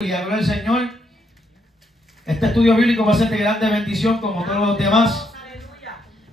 gloria al Señor. Este estudio bíblico va a ser de grande bendición como todos los demás.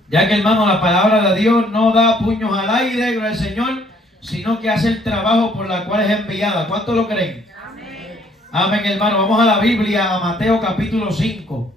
Ya que hermano, la palabra de Dios no da puños al aire, gloria al Señor, sino que hace el trabajo por la cual es enviada. ¿Cuántos lo creen? Amén. Amén, hermano. Vamos a la Biblia, a Mateo capítulo 5.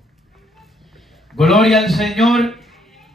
Gloria al Señor.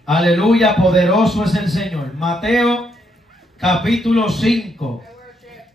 Aleluya, poderoso es el Señor. Mateo capítulo 5.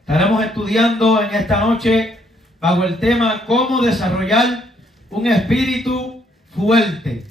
Estaremos estudiando en esta noche bajo el tema cómo desarrollar un espíritu fuerte.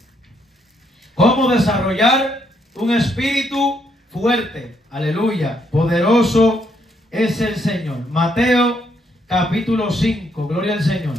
Cómo desarrollar un espíritu fuerte. Aleluya. Poderoso es el Señor. Mateo capítulo 5. Gloria al Señor.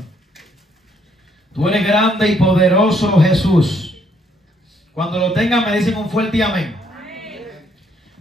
Tú eres grande y poderoso Jesús. Cuando lo tengan me dicen un fuerte amén.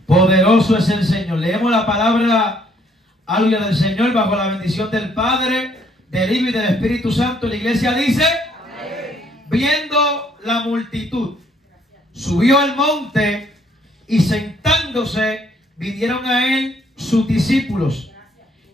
Poderoso es el Señor. Leemos la palabra aleluya del Señor bajo la bendición del Padre, del Hijo y del Espíritu Santo. La iglesia dice, viendo la multitud, subió al monte y sentándose vinieron a él sus discípulos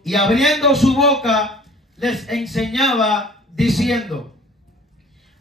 y abriendo su boca les enseñaba diciendo,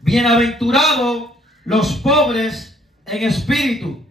bienaventurados los pobres en espíritu,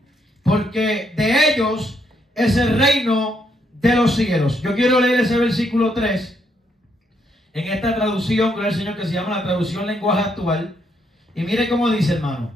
porque de ellos es el reino de los cielos. Yo quiero leer ese versículo 3 en esta traducción, gloria al Señor, que se llama la traducción lenguaje actual. Y mire cómo dice, hermano.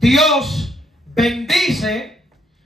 Dios bendice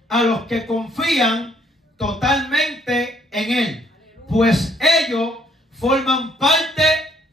a los que confían totalmente en Él, pues ellos forman parte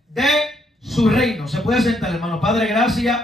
de su reino. Se puede sentar, hermano. Padre, gracias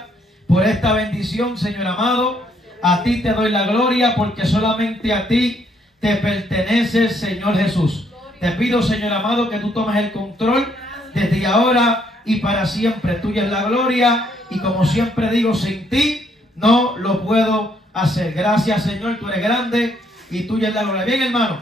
por esta bendición, Señor amado. A ti te doy la gloria porque solamente a ti te pertenece, Señor Jesús. Te pido, Señor amado, que tú tomes el control desde ahora y para siempre. Tuya es la gloria y como siempre digo, sin ti no lo puedo hacer. Gracias, Señor, tú eres grande y tuya es la gloria. Bien, hermano.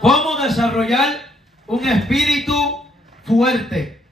¿Cómo desarrollar un espíritu fuerte?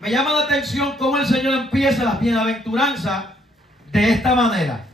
Me llama la atención cómo el Señor empieza las bienaventuranzas de esta manera.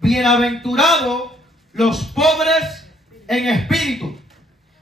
Bienaventurados los pobres en espíritu,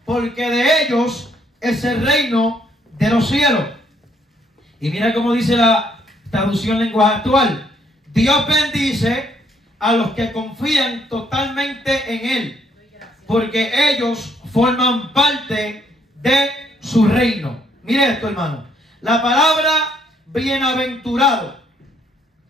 porque de ellos es el reino de los cielos. Y mira cómo dice la traducción lenguaje actual. Dios bendice a los que confían totalmente en Él, porque ellos forman parte de su reino. Mire esto, hermano. La palabra bienaventurado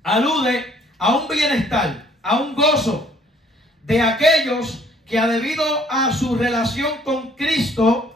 alude a un bienestar, a un gozo de aquellos que debido a su relación con Cristo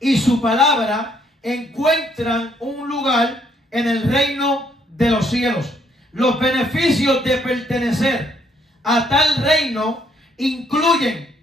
y su palabra encuentran un lugar en el reino de los cielos. Los beneficios de pertenecer a tal reino incluyen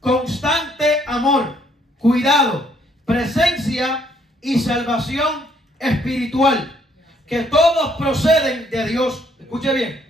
constante amor, cuidado, presencia y salvación espiritual, que todos proceden de Dios. Escuche bien.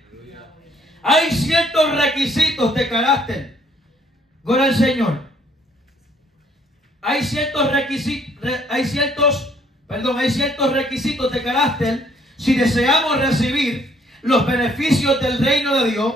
Hay ciertos requisitos de carácter Gloria al Señor. Hay ciertos requisitos, hay ciertos, perdón, hay ciertos requisitos de carácter. Si deseamos recibir los beneficios del reino de Dios,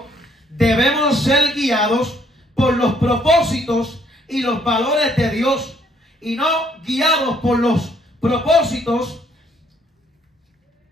debemos ser guiados por los propósitos y los valores de Dios y no guiados por los propósitos.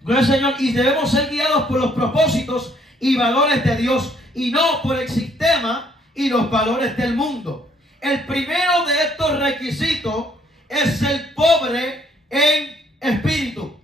Gloria Señor. Y debemos ser guiados por los propósitos y valores de Dios y no por el sistema y los valores del mundo. El primero de estos requisitos es ser pobre en espíritu.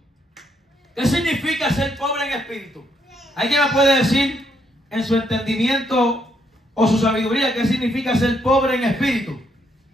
¿Qué significa ser pobre en espíritu? ¿Alguien me puede decir en su entendimiento o su sabiduría qué significa ser pobre en espíritu?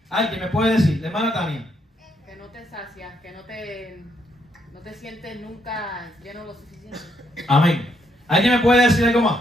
¿Alguien me puede decir? Hermana Tania. Que no te sacias, que no te, no te sientes nunca lleno lo suficiente. Amén. ¿Alguien me puede decir algo más?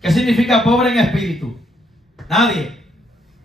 ¿Qué significa pobre en espíritu? Nadie.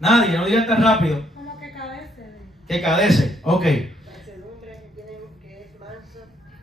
Nadie, no digan tan rápido. Como que cadece. Que cadece, ok.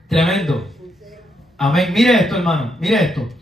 Tremendo. Amén. Mire esto, hermano. Mire esto.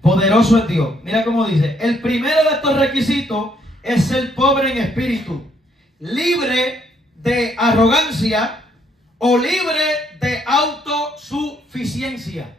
Poderoso es Dios. Mira cómo dice. El primero de estos requisitos es ser pobre en espíritu. Libre de arrogancia o libre de autosuficiencia.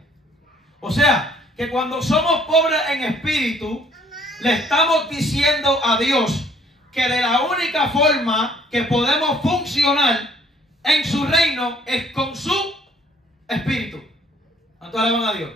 O sea, que cuando somos pobres en espíritu, le estamos diciendo a Dios que de la única forma que podemos funcionar en su reino es con su espíritu. ¿Cuánto alaban a Dios?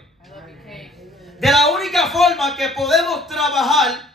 De la única forma que podemos trabajar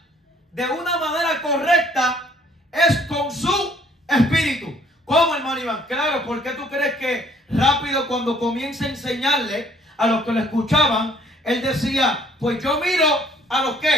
de una manera correcta es con su espíritu. ¿Cómo, hermano Iván? Claro, ¿por qué tú crees que rápido cuando comienza a enseñarle a los que lo escuchaban, él decía, pues yo miro a los que,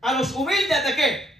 a los humildes de qué?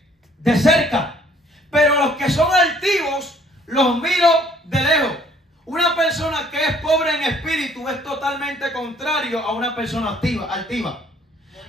De cerca. Pero los que son altivos, los miro de lejos. Una persona que es pobre en espíritu es totalmente contrario a una persona activa, altiva.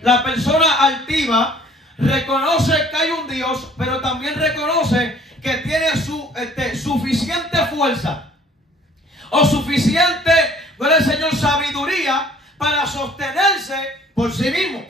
La persona altiva reconoce que hay un Dios, pero también reconoce que tiene su este, suficiente fuerza o suficiente, Señor, sabiduría para sostenerse por sí mismo.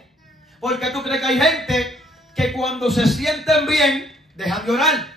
Porque tú crees que hay gente que cuando se sienten bien, dejan de orar.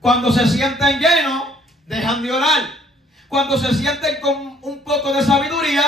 Cuando se sienten llenos, dejan de orar. Cuando se sienten con un poco de sabiduría,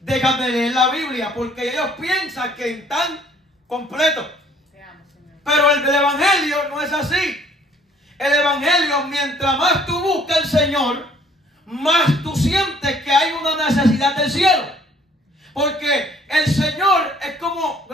dejan de leer la Biblia, porque ellos piensan que están completos. Pero el Evangelio no es así. El Evangelio, mientras más tú buscas al Señor, más tú sientes que hay una necesidad del cielo. Porque el Señor es como,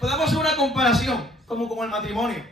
podemos hacer una comparación, como, como el matrimonio.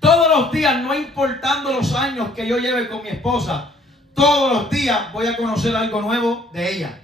Todos los días, no importando los años que yo lleve con mi esposa, todos los días voy a conocer algo nuevo de ella.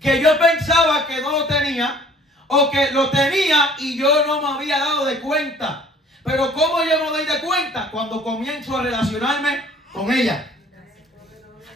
Que yo pensaba que no lo tenía, o que lo tenía y yo no me había dado de cuenta. Pero ¿cómo yo me doy de cuenta? Cuando comienzo a relacionarme con ella.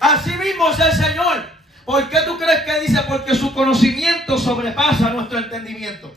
Así mismo es el Señor. ¿Por qué tú crees que dice? Porque su conocimiento sobrepasa nuestro entendimiento.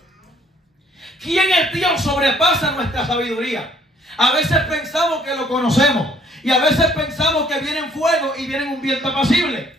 ¿Quién es Dios sobrepasa nuestra sabiduría? A veces pensamos que lo conocemos. Y a veces pensamos que viene en fuego y viene un viento apacible.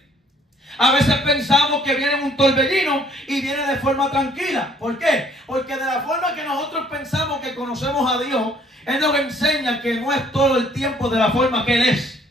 A veces pensamos que viene un torbellino y viene de forma tranquila. ¿Por qué? Porque de la forma que nosotros pensamos que conocemos a Dios, Él nos enseña que no es todo el tiempo de la forma que Él es.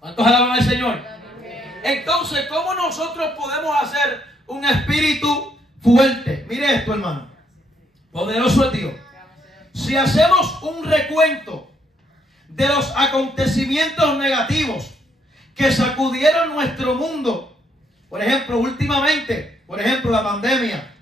¿Cuántos alaban al Señor? Entonces, ¿cómo nosotros podemos hacer un espíritu fuerte? Mire esto, hermano. Poderoso es Dios si hacemos un recuento de los acontecimientos negativos que sacudieron nuestro mundo, por ejemplo, últimamente, por ejemplo, la pandemia,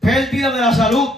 pérdida de la salud,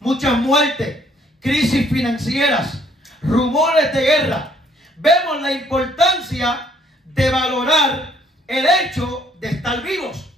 muchas muertes, crisis financieras, rumores de guerra, vemos la importancia de valorar el hecho de estar vivos.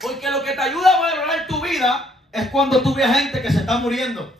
Porque lo que te ayuda a valorar tu vida es cuando tú ves gente que se está muriendo.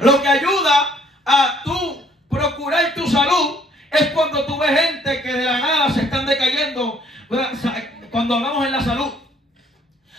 Lo que ayuda a tú procurar tu salud es cuando tú ves gente que de la nada se están decayendo. Cuando hablamos en la salud.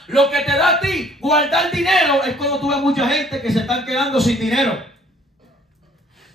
Lo que te da a ti guardar dinero es cuando tú ves mucha gente que se están quedando sin dinero.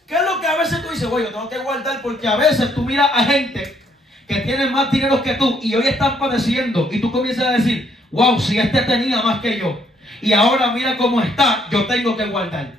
¿Qué es lo que a veces tú dices? Oye, yo tengo que guardar porque a veces tú miras a gente que tiene más dinero que tú y hoy están padeciendo y tú comienzas a decir, wow, si este tenía más que yo y ahora mira cómo está, yo tengo que guardar.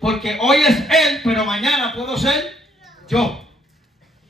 Porque hoy es Él, pero mañana puedo ser yo.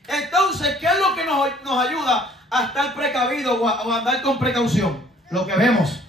Entonces, ¿qué es lo que nos, ayuda a estar precavido o a, andar con precaución? Lo que vemos.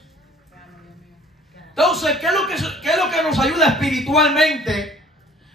Entonces, ¿qué es, lo que, ¿qué es lo que nos ayuda espiritualmente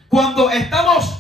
cuando estamos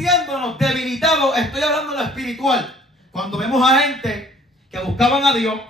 sintiéndonos debilitados? Estoy hablando de lo espiritual. Cuando vemos a gente que buscaban a Dios,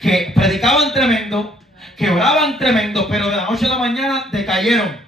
que predicaban tremendo, que oraban tremendo, pero de la noche a la mañana decayeron.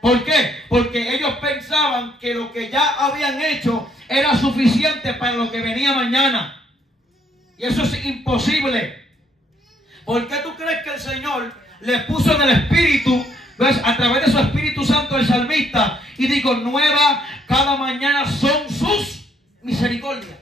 ¿Por qué? Porque ellos pensaban que lo que ya habían hecho era suficiente para lo que venía mañana. Y eso es imposible. ¿Por qué tú crees que el Señor le puso en el Espíritu, ¿ves? a través de su Espíritu Santo el salmista, y digo, nueva cada mañana son sus misericordias?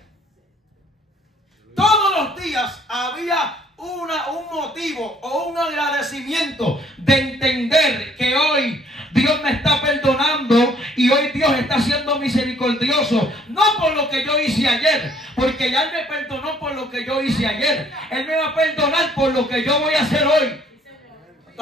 Todos los días había una, un motivo o un agradecimiento de entender que hoy Dios me está perdonando y hoy Dios está siendo misericordioso. No por lo que yo hice ayer, porque ya Él me perdonó por lo que yo hice ayer. Él me va a perdonar por lo que yo voy a hacer hoy.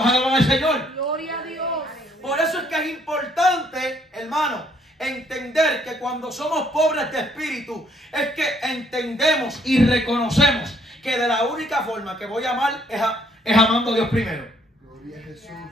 Alaban al Señor. Gloria a Dios. Por eso es que es importante, hermano, entender que cuando somos pobres de espíritu, es que entendemos y reconocemos que de la única forma que voy a amar es, es amando a Dios primero.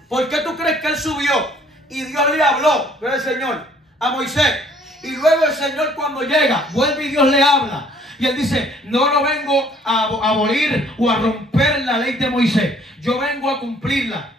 ¿Por qué tú crees que Él subió y Dios le habló, el Señor, a Moisés? Y luego el Señor cuando llega, vuelve y Dios le habla. Y él dice, no lo vengo a abolir o a romper la ley de Moisés. Yo vengo a cumplirla.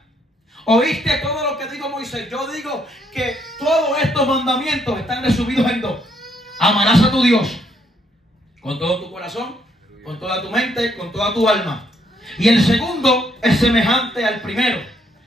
¿Oíste todo lo que digo Moisés? Yo digo que todos estos mandamientos están resumidos en dos. Amarás a tu Dios con todo tu corazón, con toda tu mente, con toda tu alma. Y el segundo es semejante al primero.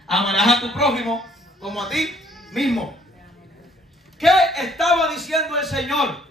Amarás a tu prójimo como a ti mismo. ¿Qué estaba diciendo el Señor?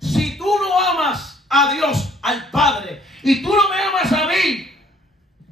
Si tú no amas a Dios, al Padre, y tú no me amas a mí,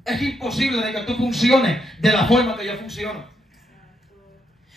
es imposible de que tú funciones de la forma que yo funciono.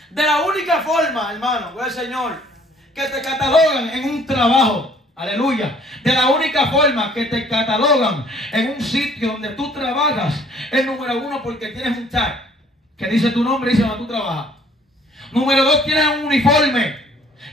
De la única forma, hermano, el Señor, que te catalogan en un trabajo. Aleluya. De la única forma que te catalogan en un sitio donde tú trabajas es número uno porque tienes un tag que dice tu nombre y dice donde tú trabajas. Número dos, tienes un uniforme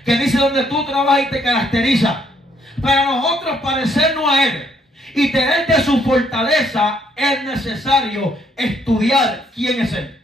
que dice donde tú trabajas y te caracteriza. Para nosotros parecernos a Él y tener de su fortaleza es necesario estudiar quién es Él.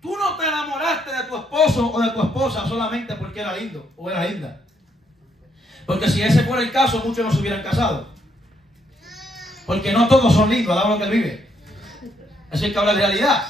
Tú no te enamoraste de tu esposo o de tu esposa solamente porque era lindo o era linda. Porque si ese fuera el caso, muchos no se hubieran casado. Porque no todos son lindos, a lo que él vive. Hay que hablar de realidad.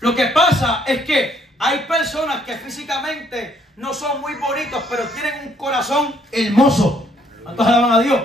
Lo que pasa es que hay personas que físicamente no son muy bonitos, pero tienen un corazón hermoso. ¿Cuántos alaban a Dios?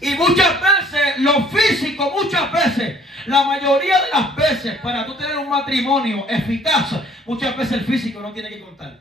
Y muchas veces, lo físico, muchas veces, la mayoría de las veces, para tú tener un matrimonio eficaz, muchas veces el físico no tiene que contar.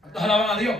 ¿Cuántos alaban a Dios?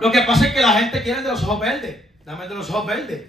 Lo que pasa es que la gente quiere de los ojos verdes. Dame de los ojos verdes.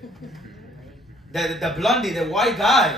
De, the blondie, the white guy.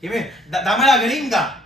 Y dame la gringa.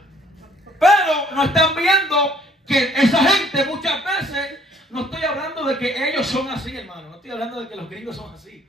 Pero no están viendo que esa gente muchas veces, no estoy hablando de que ellos son así, hermano. No estoy hablando de que los gringos son así.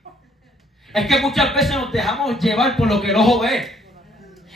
Es que muchas veces nos dejamos llevar por lo que el ojo ve.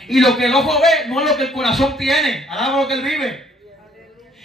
Y lo que el ojo ve no es lo que el corazón tiene. Alaba lo que él vive.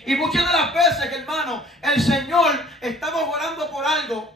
Y muchas de las veces, hermano, el Señor estamos orando por algo.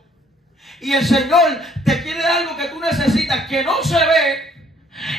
Y el Señor te quiere algo que tú necesitas, que no se ve.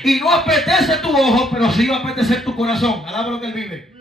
Y no apetece tu ojo, pero sí va a apetecer tu corazón. Alaba lo que Él vive.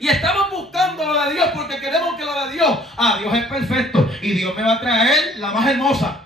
Y estamos buscando lo de Dios porque queremos que lo de Dios. Ah, Dios es perfecto. Y Dios me va a traer la más hermosa.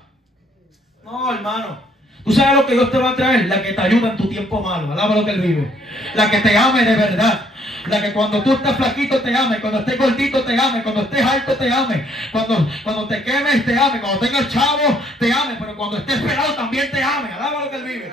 No, hermano. Tú sabes lo que Dios te va a traer, la que te ayuda en tu tiempo malo. Alaba lo que Él vive. La que te ame de verdad. La que cuando tú estás flaquito te ame, cuando estés gordito te ame, cuando estés alto te ame, cuando, cuando te quemes te ame, cuando tengas chavo te ame, pero cuando estés pelado también te ame. Alaba lo que Él vive.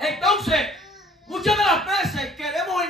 Entonces, muchas de las veces queremos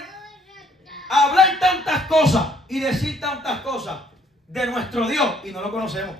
hablar tantas cosas y decir tantas cosas de nuestro Dios y no lo conocemos.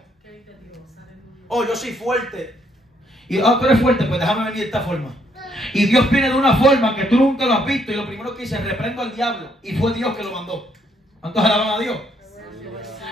Oh, yo soy fuerte. Y, oh, tú eres fuerte, pues déjame venir de esta forma. Y Dios viene de una forma que tú nunca lo has visto. Y lo primero que dice, reprendo al diablo. Y fue Dios que lo mandó. ¿Cuántos alaban a Dios?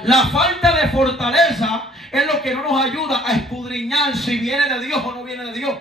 La falta de fortaleza es lo que no nos ayuda a escudriñar si viene de Dios o no viene de Dios.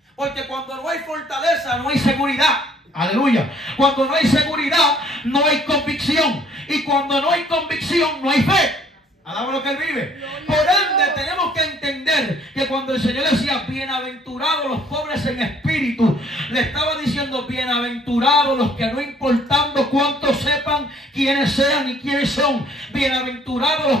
Porque cuando no hay fortaleza, no hay seguridad. Aleluya. Cuando no hay seguridad, no hay convicción. Y cuando no hay convicción, no hay fe. Alaba lo que Él vive. Por ende, tenemos que entender que cuando el Señor decía, bienaventurados los pobres en espíritu, le estaba diciendo, bienaventurados los que no importando cuántos sepan quiénes sean y quiénes son, bienaventurados los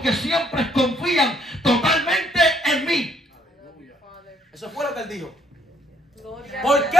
que siempre confían totalmente en mí. Eso fue lo que Él dijo. ¿Por qué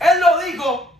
Él lo dijo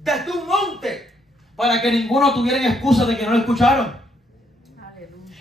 desde un monte? Para que ninguno tuviera excusa de que no lo escucharon.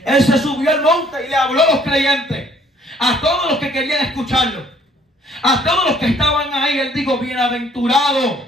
Él se subió al monte y le habló a los creyentes, a todos los que querían escucharlo, a todos los que estaban ahí. Él dijo, bienaventurados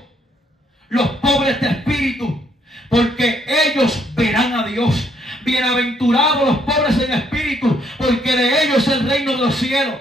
los pobres de espíritu, porque ellos verán a Dios. Bienaventurados los pobres en espíritu, porque de ellos es el reino de los cielos.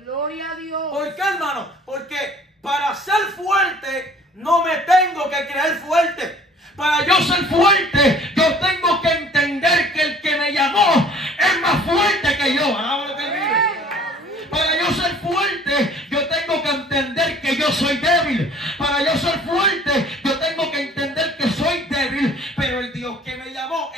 Gloria a Dios. ¿Por qué, hermano? Porque para ser fuerte no me tengo que creer fuerte. Para yo ser fuerte,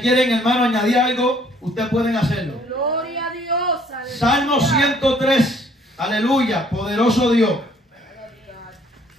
Si usted quiere, hermano, añadir algo, usted pueden hacerlo. Gloria a Dios. aleluya. Salmo 103. Aleluya, poderoso Dios.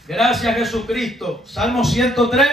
Gracias Jesucristo. Salmo 103,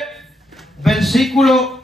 versículo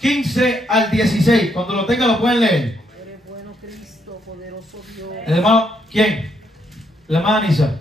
15 al 16. Cuando lo tenga lo pueden leer. Eres bueno, Cristo, poderoso Dios. El hermano, ¿quién? La hermana Anisa.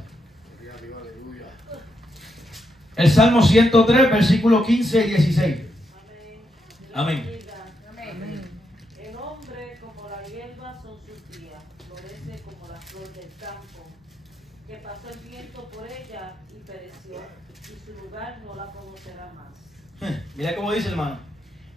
El Salmo 103, versículo 15 y 16. Amén. Amén. El hombre como la hierba son sus días, florece como la flor del campo, que pasó el viento por ella y pereció, y su lugar no la conocerá más. Mira cómo dice hermano.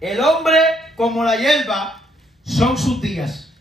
El hombre como la hierba son sus días.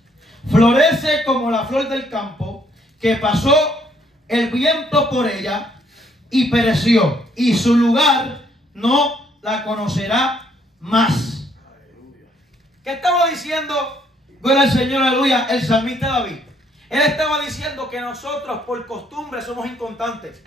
Florece como la flor del campo que pasó el viento por ella y pereció. Y su lugar no la conocerá más. ¿Qué estaba diciendo? Gloria al Señor, aleluya, el salmista David. Él estaba diciendo que nosotros por costumbre somos inconstantes.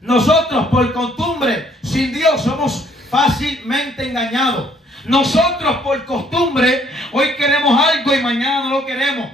Nosotros por costumbre, sin Dios, somos fácilmente engañados. Nosotros por costumbre, hoy queremos algo y mañana no lo queremos.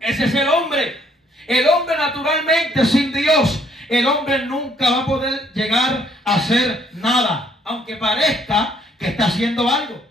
Ese es el hombre. El hombre naturalmente sin Dios, el hombre nunca va a poder llegar a hacer nada, aunque parezca que está haciendo algo.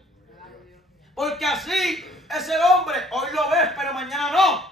Porque así es el hombre. Hoy lo ves, pero mañana no.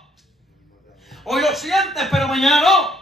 Hoy lo sientes, pero mañana no.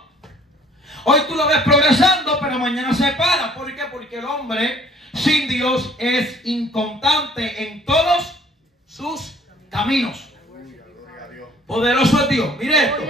Hoy tú lo ves progresando, pero mañana se para. ¿Por qué? Porque el hombre sin Dios es inconstante en todos sus caminos. Poderoso es Dios. Mire esto.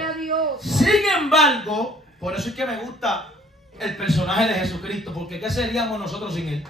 Sin embargo, por eso es que me gusta el personaje de Jesucristo, porque ¿qué seríamos nosotros sin Él?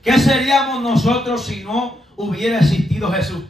¿Qué seríamos nosotros si no hubiera existido Jesús?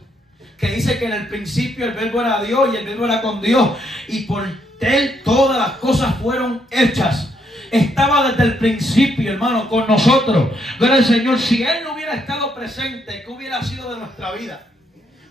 Que dice que en el principio el verbo era Dios y el verbo era con Dios y por Él todas las cosas fueron hechas. Estaba desde el principio, hermano, con nosotros. Pero el Señor, si Él no hubiera estado presente, ¿qué hubiera sido de nuestra vida?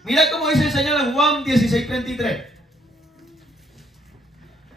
Mira cómo dice el Señor en Juan 16:33.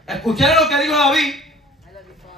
Escucharon lo que dijo David.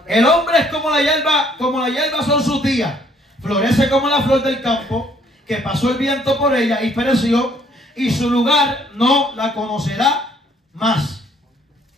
El hombre es como la hierba, como la hierba son sus días. Florece como la flor del campo, que pasó el viento por ella y pereció, y su lugar no la conocerá más.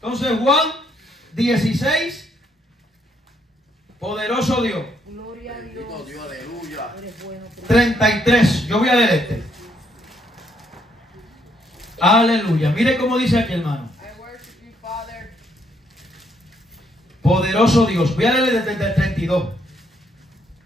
Entonces Juan 16, poderoso Dios. Gloria a Dios. Bendito Dios, aleluya. Eres bueno, Cristo. 33. Yo voy a leer este. Aleluya. Mire cómo dice aquí, hermano. I worship you, Father. Poderoso Dios. Voy a leer desde el 32.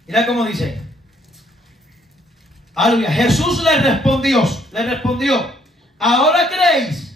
Mira cómo dice. Aleluya. Jesús le respondió. Le respondió. Ahora creéis.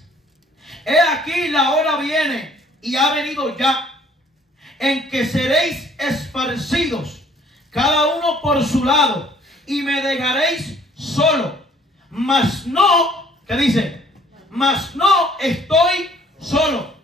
He aquí la hora viene y ha venido ya. En que seréis esparcidos. Cada uno por su lado. Y me dejaréis solo. Mas no. ¿Qué dice? Mas no estoy solo.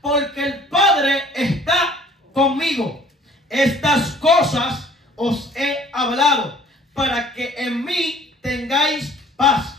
Porque el Padre está conmigo. Estas cosas os he hablado para que en mí tengáis paz.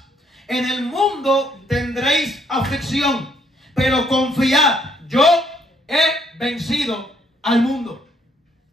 En el mundo tendréis aflicción, pero confiad, yo he vencido al mundo.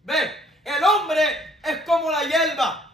Ve, el hombre es como la hierba.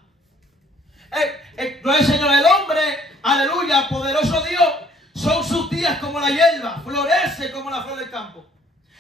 Eh, eh, no es Señor, el hombre, aleluya, poderoso Dios, son sus días como la hierba, florece como la flor del campo.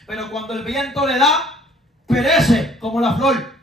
Pero cuando el viento le da, perece como la flor.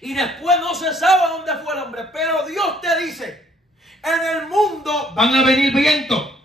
Y después no se sabe dónde fue el hombre. Pero Dios te dice, en el mundo van a venir vientos.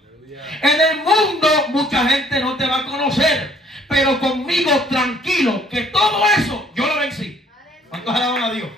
En el mundo mucha gente no te va a conocer. Pero conmigo tranquilo, que todo eso yo lo vencí. ¿Cuántos alaban a Dios?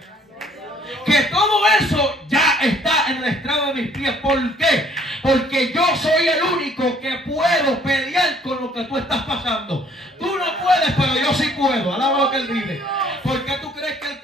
Que todo eso ya está en el estrado de mis pies. ¿Por qué? Porque yo soy el único que puedo pelear con lo que tú estás pasando. Tú no puedes, pero yo sí puedo. Alaba lo que él vive. ¿Por qué tú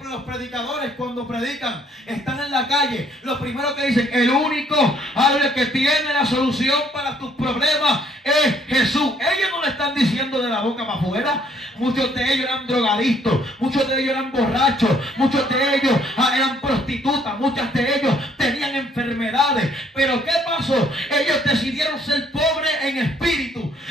los predicadores cuando predican están en la calle? Lo primero que dicen, el único aleluya, que tiene la solución para tus problemas es Jesús. Ellos no le están diciendo de la boca para afuera. Muchos de ellos eran drogadictos, muchos de ellos eran borrachos, muchos de ellos ah, eran prostitutas, muchas de ellos tenían enfermedades. Pero ¿qué pasó? Ellos decidieron ser pobres en espíritu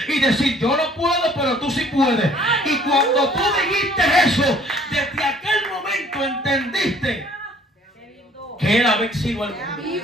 y decir, yo no puedo, pero tú sí puedes. Y cuando tú dijiste eso, desde aquel momento entendiste que él ha vencido al mundo. Vive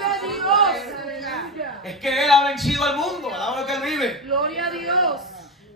vencido al mundo. A la hora que Él vive. Gloria a Dios.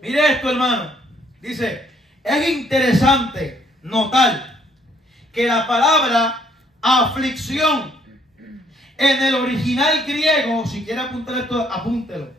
Mire esto, hermano. Dice, es interesante notar que la palabra aflicción en el original griego, si quiere apuntar esto, apúntelo.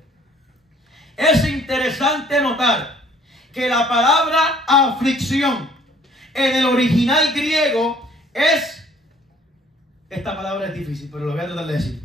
Es interesante notar que la palabra aflicción en el original griego es, esta palabra es difícil, pero lo voy a tratar de decir.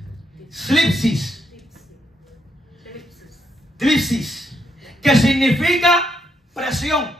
Slipsis. Tripsis. Que significa presión.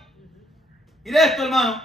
Y de esto, hermano.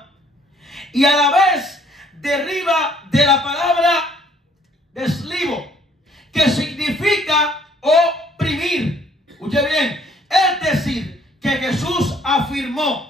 Y a la vez deriva de la palabra deslivo, que significa oprimir. Escuche bien. Es decir, que Jesús afirmó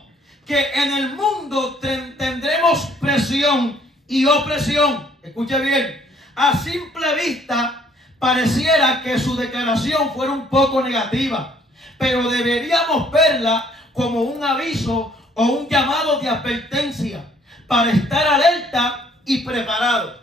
que en el mundo ten- tendremos presión y opresión. Escuche bien. A simple vista pareciera que su declaración fuera un poco negativa, pero deberíamos verla como un aviso o un llamado de advertencia para estar alerta y preparado.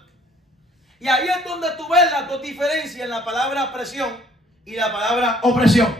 Y ahí es donde tú ves las dos diferencias en la palabra presión y la palabra opresión.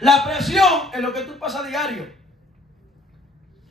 La presión es lo que tú pasas diario.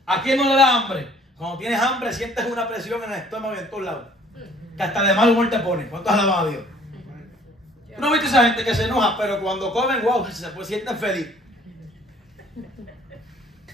¿A quién no le da hambre? Cuando tienes hambre sientes una presión en el estómago y en todos lados. Que hasta de mal humor te pone. ¿Cuántos alaban a Dios? ¿Tú no viste esa gente que se enoja, pero cuando comen, wow, se pues, sienten feliz?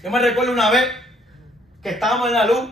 Yo me recuerdo una vez que estábamos en la luz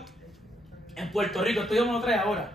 en Puerto Rico. Esto yo me lo trae ahora.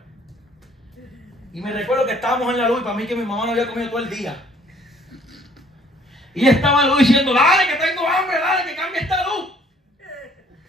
Y me recuerdo que estábamos en la luz y para mí que mi mamá no había comido todo el día. Y estaba la luz diciendo, dale que tengo hambre, dale que cambie esta luz.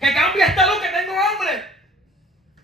Que cambie esta luz que tengo hambre.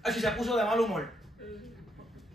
Así se puso de mal humor.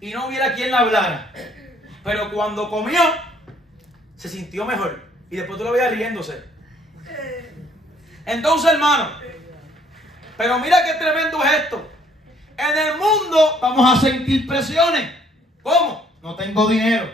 Y no hubiera quien la hablara. Pero cuando comió, se sintió mejor. Y después tú lo veías riéndose. Entonces, hermano, pero mira qué tremendo es esto. En el mundo vamos a sentir presiones. ¿Cómo? No tengo dinero.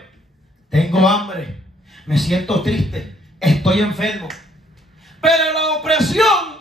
Tengo hambre. Me siento triste. Estoy enfermo. Pero la opresión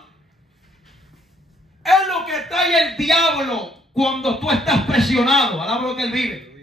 es lo que trae el diablo cuando tú estás presionado. Alaba lo que él vive.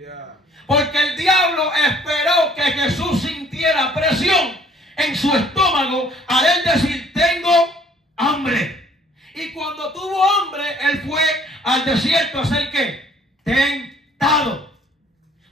Porque el diablo esperó que Jesús sintiera presión en su estómago al él decir, tengo hambre. Y cuando tuvo hambre, él fue al desierto a hacer qué? Tentado.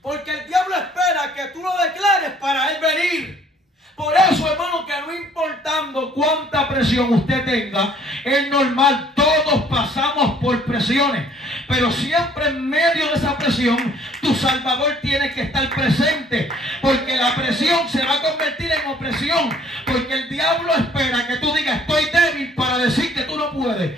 Porque el diablo espera que tú lo declares para él venir. Por eso, hermano, que no importando cuánta presión usted tenga, es normal, todos pasamos por presiones. Pero siempre en medio de esa presión, tu Salvador tiene que estar presente. Porque la presión se va a convertir en opresión. Porque el diablo espera que tú digas, estoy débil para decir que tú no puedes.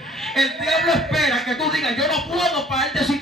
El diablo espera que tú digas, yo no puedo para él decirte,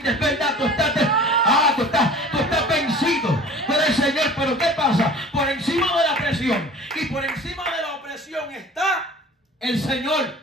el Señor.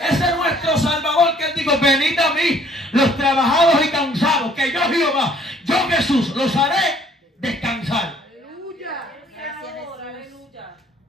Ese es nuestro Salvador que dijo, venid a mí, los trabajados y cansados, que yo Jehová, yo Jesús, los haré descansar. Aleluya.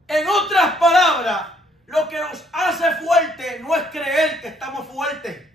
En otras palabras, lo que nos hace fuerte no es creer que estamos fuertes.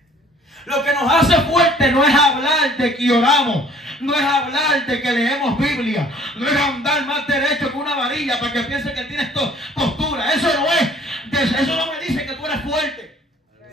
Lo que nos hace fuerte no es hablar de que oramos, no es hablar de que leemos Biblia, no es andar más derecho que una varilla para que piense que tienes postura. Eso no es, eso no me dice que tú eres fuerte.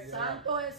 Santo Jesús.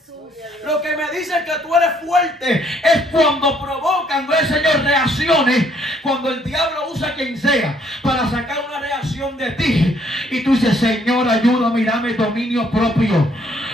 Lo que me dice que tú eres fuerte es cuando provocan, no el Señor, reacciones, cuando el diablo usa quien sea para sacar una reacción de ti. Y tú dices, Señor, ayúdame y dame dominio propio.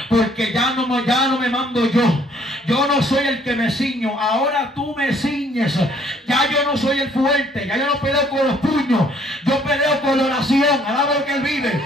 Porque ya no, me- ya no me mando yo. Yo no soy el que me ciño. Ahora tú me ciñes. Ya yo no soy el fuerte. Ya yo no peleo con los puños. Yo peleo con la oración. Alaba lo que Él vive.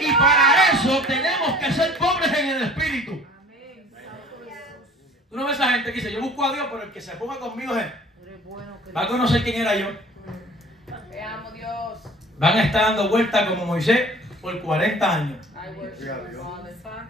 Y para eso tenemos que ser pobres en el espíritu. Tú no ves a esa gente que dice, yo busco a Dios, pero el que se ponga conmigo es... Bueno, Va a conocer quién era yo. Te amo, Dios. Van a estar dando vueltas como Moisés por 40 años.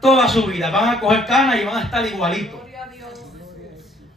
Toda su vida. Van a coger canas y van a estar igualitos. Gloria a Dios.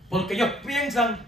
Porque ellos piensan...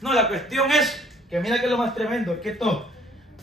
No, la cuestión es que mira que es lo más tremendo. Es que esto...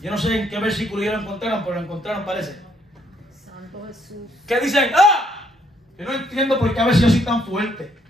Yo no sé en qué versículo ya lo encontraron, pero lo encontraron parece. Santo Jesús. Que dicen, ¡ah! Yo no entiendo por qué a veces yo soy tan fuerte.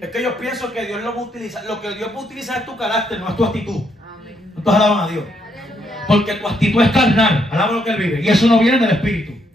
Es que yo pienso que Dios lo va a utilizar. Lo que Dios va a utilizar es tu carácter, no es tu actitud. ¿Cuántos alaban a Dios? Porque tu actitud es carnal. Alaba lo que él vive. Y eso no viene del Espíritu.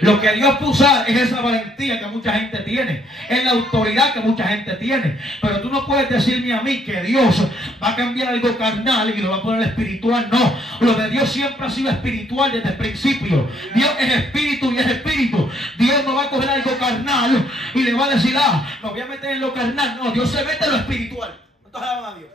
Lo que Dios puso es esa valentía que mucha gente tiene, es la autoridad que mucha gente tiene. Pero tú no puedes decirme a mí que Dios va a cambiar algo carnal y lo va a poner espiritual. No, lo de Dios siempre ha sido espiritual desde el principio. Dios es espíritu y es espíritu. Dios no va a coger algo carnal y le va a decir, ah, me voy a meter en lo carnal. No, Dios se mete en lo espiritual. ¿Cuántos alaban a Dios?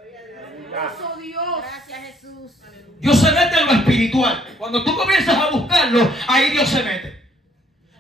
Dios. Gracias, Jesús. Dios se mete en lo espiritual. Cuando tú comienzas a buscarlo, ahí Dios se mete.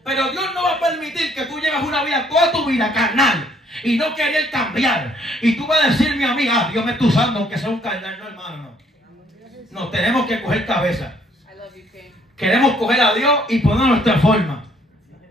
Pero Dios no va a permitir que tú lleves una vida, toda tu vida carnal. Y no querer cambiar. Y tú vas a decirme a mí, ah, Dios me está usando, aunque sea un carnal. No, hermano, no. No, tenemos que coger cabeza. Queremos coger a Dios y poner nuestra forma.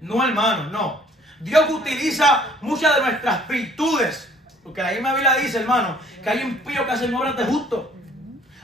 No, hermano, no. Dios utiliza muchas de nuestras virtudes. Porque la misma Biblia dice, hermano, que hay impíos que hacen obras de justo.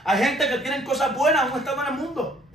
Hay gente que tienen cosas buenas aún estando en el mundo.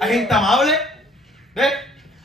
Hay gente amable. ¿Ves?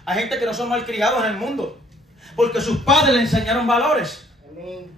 Hay gente que no son malcriados en el mundo. Porque sus padres le enseñaron valores.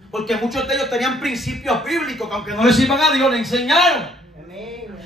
Porque muchos de ellos tenían principios bíblicos que aunque no les iban a Dios, le enseñaron.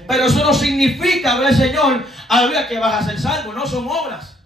Pero eso no significa, ¿ves, Señor? Aleluya, que vas a ser salvo. No son obras.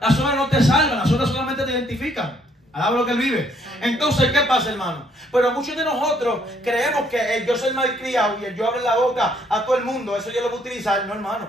Las obras no te salvan, las obras solamente te identifican. Alaba lo que él vive. Entonces, ¿qué pasa, hermano? Pero muchos de nosotros creemos que el yo soy malcriado y el yo abro la boca a todo el mundo, eso yo lo voy a utilizar. No, hermano.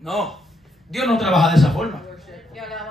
No. Dios no trabaja de esa forma.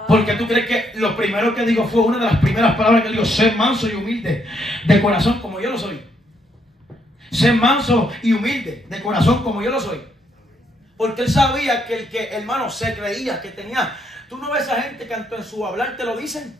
Porque tú crees que lo primero que digo fue una de las primeras palabras que digo, ser manso y humilde de corazón como yo lo soy. Ser manso y humilde de corazón como yo lo soy. Porque él sabía que el que, hermano, se creía que tenía. Tú no ves a gente que en su hablar te lo dicen.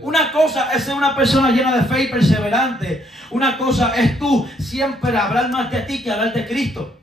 Una cosa es ser una persona llena de fe y perseverante. Una cosa es tú siempre hablar más de ti que hablar de Cristo.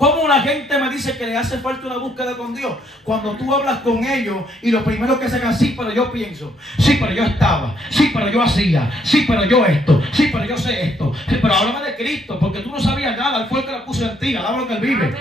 ¿Cómo la gente me dice que le hace falta una búsqueda con Dios? Cuando tú hablas con ellos y lo primero que se hagan, sí, pero yo pienso, sí, pero yo estaba, sí, pero yo hacía, sí, pero yo esto, sí, pero yo sé esto, sí, pero háblame de Cristo, porque tú no sabías nada, Él fue el que lo puso en ti, alaba lo que Él vive.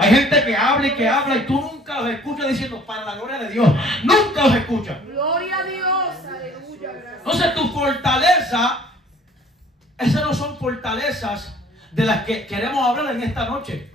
Hay gente que habla y que habla y tú nunca los escuchas diciendo, para la gloria de Dios, nunca los escuchas. Gloria a Dios. Aleluya. Gracias. Entonces tu fortaleza, esas no son fortalezas de las que queremos hablar en esta noche.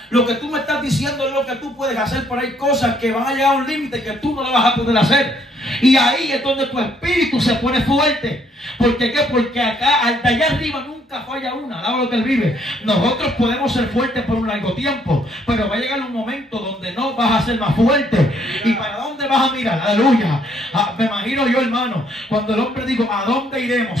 Lo que tú me estás diciendo es lo que tú puedes hacer, pero hay cosas que van a llegar a un límite que tú no lo vas a poder hacer. Y ahí es donde tu espíritu se pone fuerte. ¿Por qué? Porque acá, de allá arriba nunca falla una, alaba lo que él vive. Nosotros podemos ser fuertes por un largo tiempo, pero va a llegar un momento donde no vas a ser más fuerte. ¿Y para dónde vas a mirar? Aleluya. Ah, me imagino yo, hermano, cuando el hombre dijo, ¿a dónde iremos?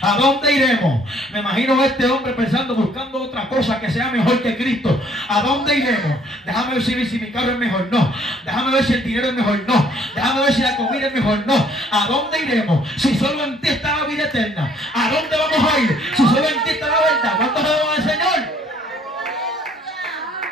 ¿A dónde iremos? Me imagino a este hombre pensando, buscando otra cosa que sea mejor que Cristo. ¿A dónde iremos? Déjame ver si, mi carro es mejor. No. Déjame ver si el dinero es mejor. No. Déjame ver si la es mejor. No. ¿A dónde iremos? Si solo en ti está la vida eterna. ¿A dónde vamos a ir? Si solo en ti está la verdad. ¿Cuántos alabamos al Señor?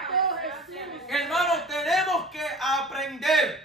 Santo Jesús. Hermano, tenemos que aprender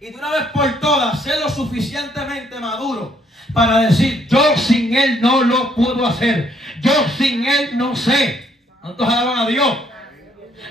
y de una vez por todas ser lo suficientemente maduro para decir, yo sin Él no lo puedo hacer. Yo sin Él no sé. ¿Cuántos alaban a Dios?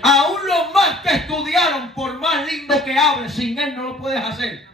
Aún los más que estudiaron, por más lindo que hablen, sin Él no lo puedes hacer.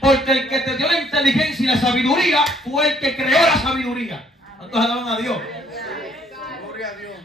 Porque el que te dio la inteligencia y la sabiduría fue el que creó la sabiduría. ¿Cuántos alaban a Dios?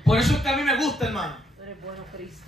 Por eso es que a mí me gusta, hermano.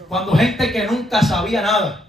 Cuando gente que nunca sabía nada.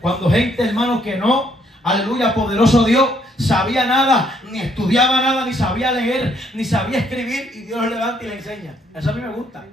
Cuando gente, hermano, que no, aleluya, poderoso Dios, sabía nada, ni estudiaba nada, ni sabía leer, ni sabía escribir, y Dios lo levanta y le enseña. Eso a mí me gusta.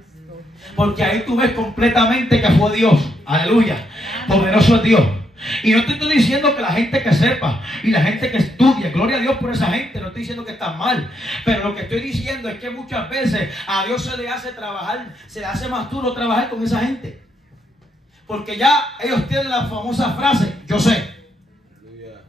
Porque ahí tú ves completamente que fue Dios. Aleluya. Poderoso es Dios. Y no te estoy diciendo que la gente que sepa y la gente que estudie, gloria a Dios por esa gente, no estoy diciendo que está mal. Pero lo que estoy diciendo es que muchas veces a Dios se le hace trabajar, se le hace más duro trabajar con esa gente. Porque ya ellos tienen la famosa frase, yo sé.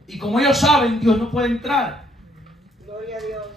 Y como ellos saben, Dios no puede entrar.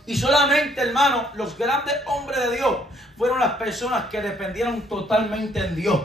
Y solamente, hermano, los grandes hombres de Dios fueron las personas que dependieron totalmente en Dios.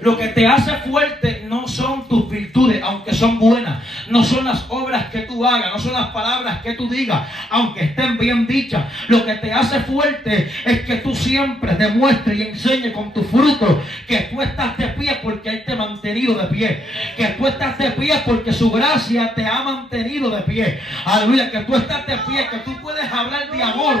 Lo que te hace fuerte no son tus virtudes, aunque son buenas. No son las obras que tú hagas, no son las palabras que tú digas, aunque estén bien dichas. Lo que te hace fuerte es que tú siempre demuestres y enseñes con tu fruto que tú estás de pie porque Él te mantiene mantenido de pie. Que tú estás de pie porque su gracia te ha mantenido de pie. Aleluya, que tú estás de pie, que tú puedes hablar de amor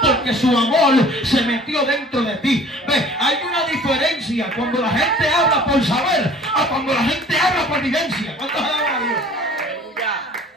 porque su amor se metió dentro de ti. Ve, hay una diferencia cuando la gente habla por saber a cuando la gente habla por vivencia. ¿Cuántos alaban a Dios?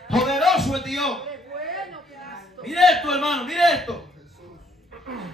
Poderoso es Dios. Mire esto, hermano, mire esto.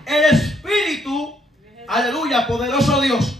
El Espíritu, aleluya, poderoso Dios.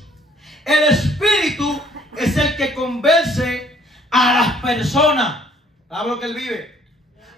El Espíritu es el que convence a las personas. ¿Sabes lo que él vive?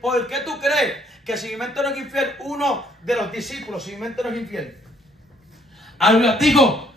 ¿Por qué tú crees que si mi mente no es infiel, uno de los discípulos, si mi mente no es infiel? Aleluya, digo,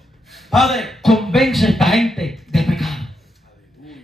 Padre, convence a esta gente de pecado.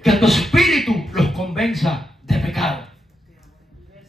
Que tu Espíritu los convenza de pecado.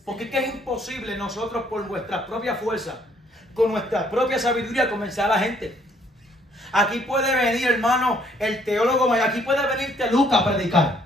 Porque es que es imposible nosotros por nuestra propia fuerza, con nuestra propia sabiduría, convencer a la gente. Aquí puede venir, hermano, el teólogo, aquí puede venirte Lucas a predicar.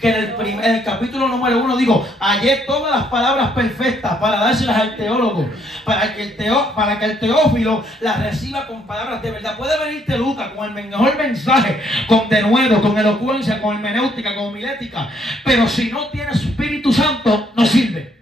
Que en el, prim- en el capítulo número uno digo, hallé todas las palabras perfectas para dárselas al teólogo, para que el, teo, para que el teófilo las reciba con palabras de verdad. Puede venirte Lucas con el mejor mensaje, con denuedo, con elocuencia, con hermenéutica, con homilética. Pero si no tiene Espíritu Santo, no sirve.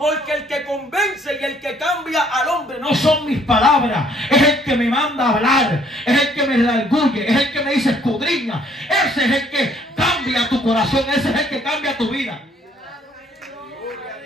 Porque el que convence y el que cambia al hombre no son mis palabras. Es el que me manda a hablar. Es el que me larguye. Es el que me dice escudriña. Ese es el que cambia tu corazón. Ese es el que cambia tu vida.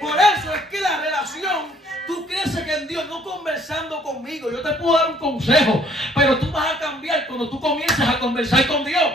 Por eso es que la relación, tú creces que en Dios, no conversando conmigo. Yo te puedo dar un consejo. Pero tú vas a cambiar cuando tú comiences a conversar con Dios.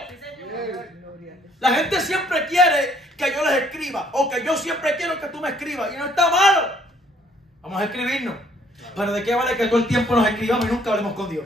La gente siempre quiere que yo les escriba o que yo siempre quiero que tú me escribas y no está malo. Vamos a escribirnos. Pero de qué vale que todo el tiempo nos escribamos y nunca hablemos con Dios.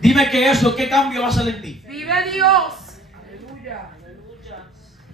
Dime que eso, qué cambio va a hacer en ti. Vive Dios. Aleluya.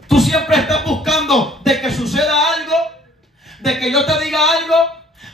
Tú siempre estás buscando de que suceda algo, de que yo te diga algo,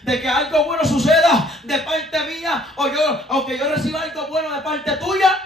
de que algo bueno suceda de parte mía o yo o que yo reciba algo bueno de parte tuya.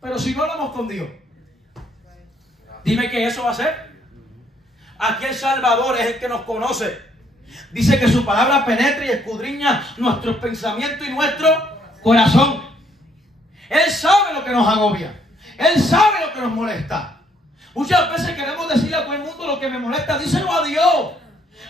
Pero si no hablamos con Dios, dime que eso va a ser. Aquí el Salvador es el que nos conoce. Dice que su palabra penetra y escudriña nuestros pensamientos y nuestro corazón. Él sabe lo que nos agobia. Él sabe lo que nos molesta. Muchas veces queremos decirle a todo el mundo lo que me molesta. Díselo a Dios.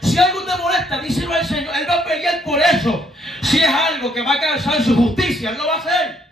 Si algo te molesta, díselo al Señor. Él va a pelear por eso. Si es algo que va a causar su justicia, Él lo va a hacer.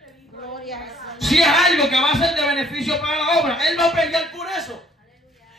Si es algo que va a ser de beneficio para la obra, Él va a pelear por eso.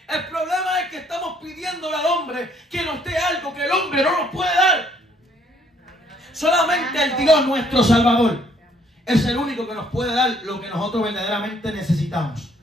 El problema es que estamos pidiéndole al hombre que nos dé algo que el hombre no nos puede dar. Solamente el Dios, nuestro Salvador, es el único que nos puede dar lo que nosotros verdaderamente necesitamos.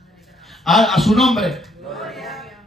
A, su nombre.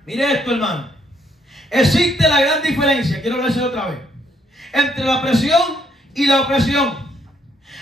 Mire esto, hermano. Existe la gran diferencia, quiero decirlo otra vez, entre la presión y la opresión.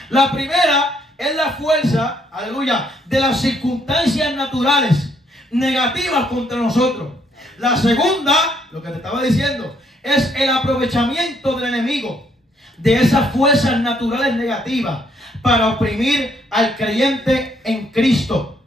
La primera es la fuerza, aleluya, de las circunstancias naturales negativas contra nosotros. La segunda, lo que te estaba diciendo, es el aprovechamiento del enemigo de esas fuerzas naturales negativas para oprimir al creyente en Cristo.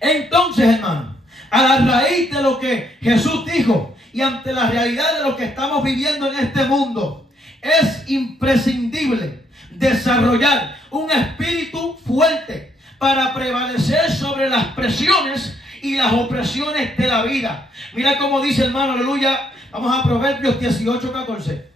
Entonces, hermano, a la raíz de lo que Jesús dijo y ante la realidad de lo que estamos viviendo en este mundo, es imprescindible desarrollar un espíritu fuerte para prevalecer sobre las presiones y las opresiones de la vida. Mira cómo dice hermano, aleluya. Vamos a Proverbios 18, 14.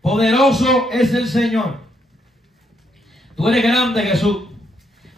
Poderoso es el Señor. Tú eres grande, Jesús.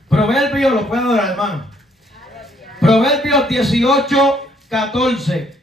Proverbios, lo puedo dar, hermano. Proverbios 18, 14.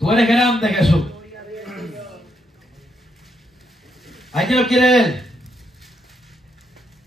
Tú eres grande, Jesús. ¿Alguien lo quiere leer?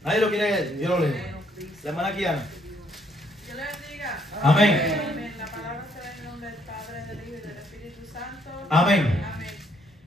Nadie lo quiere leer. Yo lo leo. La hermana Kiana. Amén. Amén. La palabra en el nombre del Padre, del Hijo y del Espíritu Santo. Amén. Amén.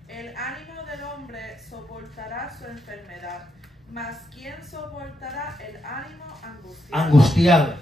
El ánimo del hombre soportará su enfermedad, mas ¿quién soportará el ánimo angustiado? Angustiado.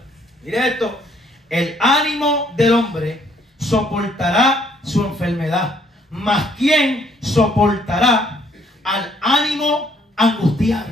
Mire esto. El ánimo del hombre soportará su enfermedad. Mas ¿quién soportará al ánimo angustiado?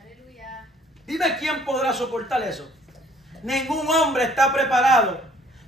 Aleluya. Dime quién podrá soportar eso. Ningún hombre está preparado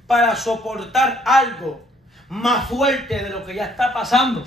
para soportar algo más fuerte de lo que ya está pasando.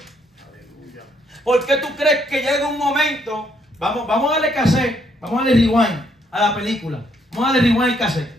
¿Por qué tú crees que llega un momento? Vamos, vamos a darle cassette, vamos a darle rewind. a la película. Vamos a darle rewind cassette.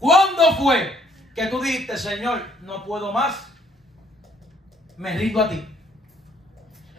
¿Cuándo fue que tú dijiste, Señor, no puedo más? Me rindo a ti.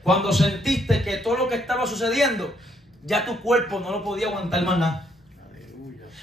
Cuando sentiste que todo lo que estaba sucediendo, ya tu cuerpo no lo podía aguantar más nada.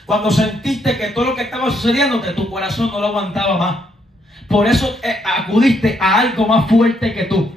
Cuando sentiste que todo lo que estaba sucediendo, tu corazón no lo aguantaba más. Por eso eh, acudiste a algo más fuerte que tú.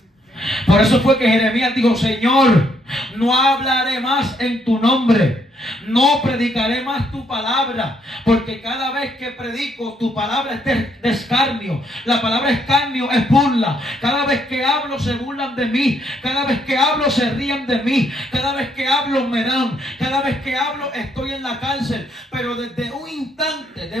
Por eso fue que Jeremías dijo, Señor, no hablaré más en tu nombre. No predicaré más tu palabra, porque cada vez que predico tu palabra es de, escarnio. La palabra escarnio es burla. Cada vez que hablo se burlan de mí. Cada vez que hablo se ríen de mí. Cada vez que hablo me dan. Cada vez que hablo estoy en la cárcel. Pero desde un instante, de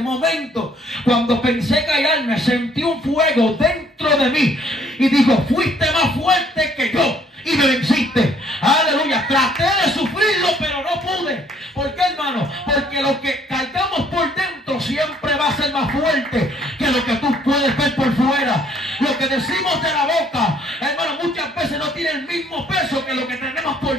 momento, cuando pensé callarme, sentí un fuego dentro de mí y dijo, fuiste más fuerte que yo y me venciste. Aleluya. Traté de sufrirlo, pero no pude. ¿Por qué, hermano? Porque lo que cargamos por dentro siempre va a ser más fuerte que lo que tú puedes ver por fuera. Lo que decimos de la boca, hermano, muchas veces no tiene el mismo peso que lo que tenemos por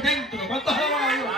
dentro. ¿Cuántos alaban a Dios?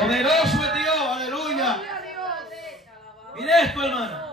Poderoso es Dios, aleluya. Mire esto, hermano.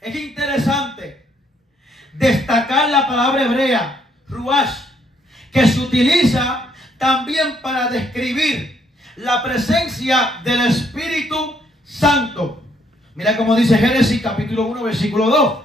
Es interesante destacar la palabra hebrea, ruash, que se utiliza también para describir la presencia del Espíritu Santo. Mira cómo dice Génesis capítulo 1 versículo 2.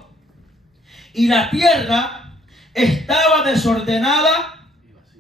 Y la tierra estaba desordenada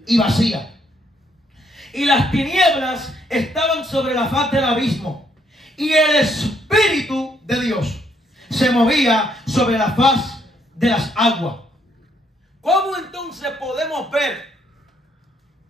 y vacía. Y las tinieblas estaban sobre la faz del abismo. Y el Espíritu de Dios se movía sobre la faz de las aguas. ¿Cómo entonces podemos ver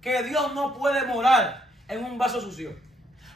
que Dios no puede morar en un vaso sucio?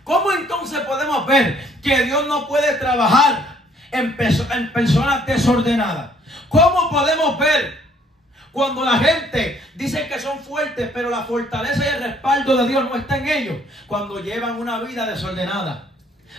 ¿Cómo entonces podemos ver que Dios no puede trabajar en, perso- en personas desordenadas? ¿Cómo podemos ver cuando la gente dice que son fuertes, pero la fortaleza y el respaldo de Dios no está en ellos? Cuando llevan una vida desordenada.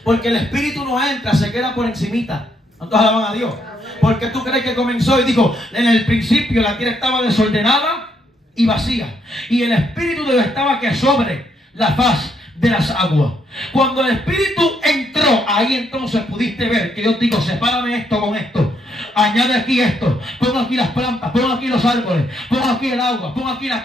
Porque el Espíritu no entra, se queda por encimita. ¿Cuántos alaban a Dios? Porque tú crees que comenzó y dijo, en el principio la tierra estaba desordenada y vacía. Y el Espíritu de Dios estaba que sobre la faz de las aguas. Cuando el Espíritu entró, ahí entonces pudiste ver que Dios dijo, sepárame esto con esto. Añade aquí esto. Pon aquí las plantas, pon aquí los árboles, pon aquí el agua, pon aquí la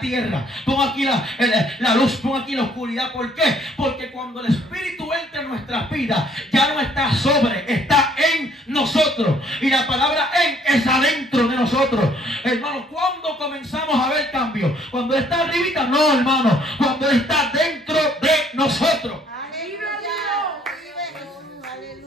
tierra, pon aquí la, el- la luz, pon aquí la oscuridad. ¿Por qué? Porque cuando el Espíritu entra en nuestras vidas, ya no está sobre, está en nosotros. Y la palabra en es adentro de nosotros. Hermano, ¿cuándo comenzamos a ver cambio? Cuando está arribita, no, hermano. Cuando está dentro de nosotros.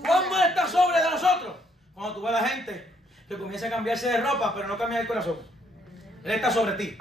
¿Cuándo está sobre de nosotros? Cuando tú ves a la gente que comienza a cambiarse de ropa, pero no cambia el corazón. Él está sobre ti.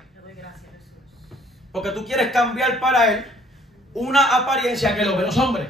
Porque tú quieres cambiar para Él una apariencia que lo ven los hombres.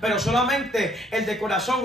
Pero solamente el de corazón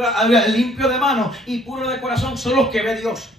limpio de mano y puro de corazón son los que ve Dios.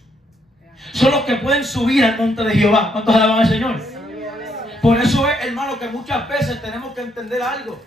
Son los que pueden subir al monte de Jehová. ¿Cuántos alaban al Señor? Por eso es, hermano, que muchas veces tenemos que entender algo.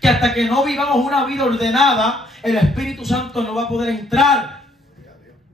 Que hasta que no vivamos una vida ordenada, el Espíritu Santo no va a poder entrar.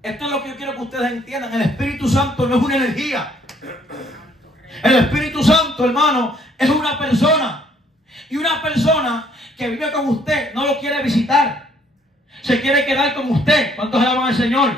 Esto es lo que yo quiero que ustedes entiendan. El Espíritu Santo no es una energía. El Espíritu Santo, hermano, es una persona. Y una persona que vive con usted no lo quiere visitar. Se quiere quedar con usted. ¿Cuántos alaban al Señor?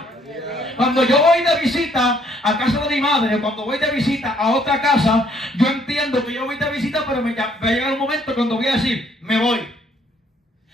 Cuando yo voy de visita a casa de mi madre, cuando voy de visita a otra casa, yo entiendo que yo voy de visita, pero me, va a llegar un momento cuando voy a decir, me voy.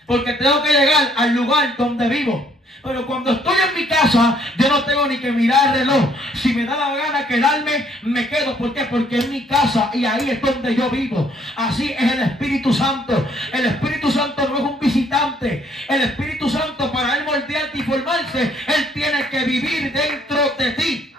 Porque tengo que llegar al lugar donde vivo. Pero cuando estoy en mi casa, yo no tengo ni que mirar el reloj. Si me da la gana quedarme, me quedo. ¿Por qué? Porque es mi casa y ahí es donde yo vivo. Así es el Espíritu Santo. El Espíritu Santo no es un visitante. El Espíritu Santo, para él moldearte y formarse, él tiene que vivir dentro de ti.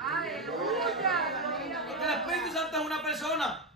Porque el Espíritu Santo es una persona.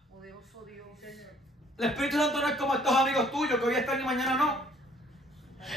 El Espíritu Santo no es como estos amigos tuyos que hoy están y mañana no.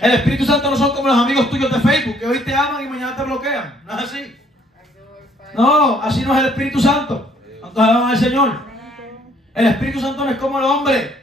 El Espíritu Santo no son como los amigos tuyos de Facebook que hoy te aman y mañana te bloquean. No es así. No, así no es el Espíritu Santo. ¿Cuántos alaban al Señor? El Espíritu Santo no es como el hombre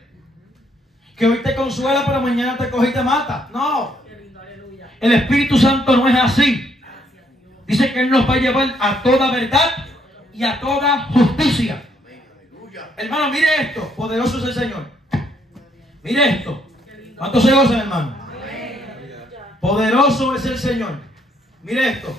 que hoy te consuela pero mañana te coge y te mata. No. El Espíritu Santo no es así. Dice que Él nos va a llevar a toda verdad y a toda justicia. Hermano, mire esto. Poderoso es el Señor. Mire esto. ¿Cuántos se gozan, hermano? Poderoso es el Señor. Mire esto.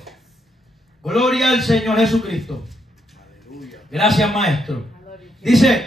Gloria al Señor Jesucristo. Gracias, maestro. Dice,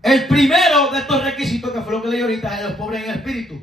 el primero de estos requisitos, que fue lo que leí ahorita, es los pobres en espíritu.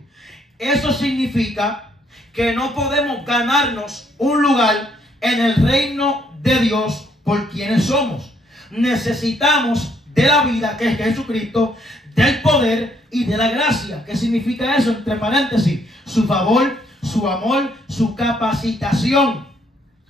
Eso significa que no podemos ganarnos un lugar en el reino de Dios por quienes somos. Necesitamos de la vida, que es Jesucristo, del poder y de la gracia. ¿Qué significa eso? Entre paréntesis, su favor, su amor, su capacitación.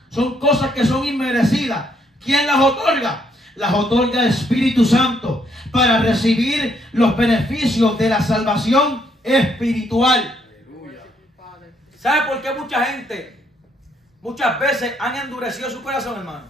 Son cosas que son inmerecidas. ¿Quién las otorga? Las otorga el Espíritu Santo para recibir los beneficios de la salvación espiritual. ¿Sabe por qué mucha gente muchas veces han endurecido su corazón, hermano?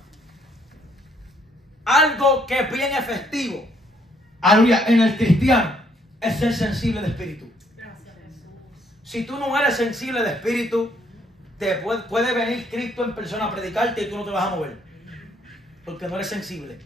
Algo que es bien efectivo. Aleluya, en el cristiano es ser sensible de espíritu. Si tú no eres sensible de espíritu, te puede, puede venir Cristo en persona a predicarte y tú no te vas a mover. Porque no eres sensible.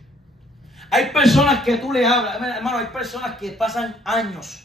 Hay personas que tú le hablas, hermano, hay personas que pasan años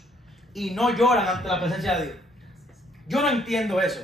y no lloran ante la presencia de Dios. Yo no entiendo eso.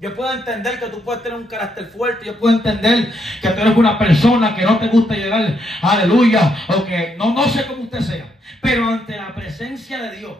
Yo puedo entender que tú puedes tener un carácter fuerte, yo puedo entender que tú eres una persona que no te gusta llorar, aleluya, o que no, no sé cómo usted sea, pero ante la presencia de Dios,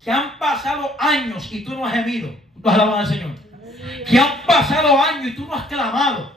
que han pasado años y tú no has gemido, tú alabas al Señor, que han pasado años y tú no has clamado.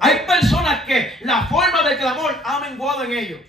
Hay personas que la forma de clamor ha menguado en ellos.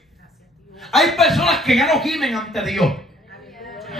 Hay personas que ya no gimen ante Dios.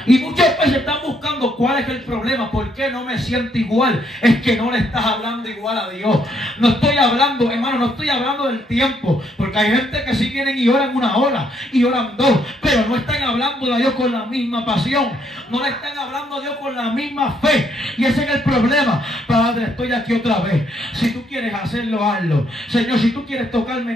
Y muchas veces están buscando cuál es el problema, por qué no me siento igual. Es que no le estás hablando igual a Dios. No estoy hablando, hermano, no estoy hablando del tiempo, porque hay gente que sí vienen y oran una hora y oran dos, pero no están hablando a Dios con la misma pasión. No le están hablando a Dios con la misma fe. Y ese es el problema. Padre, estoy aquí otra vez. Si tú quieres hacerlo, hazlo. Señor, si tú quieres tocarme,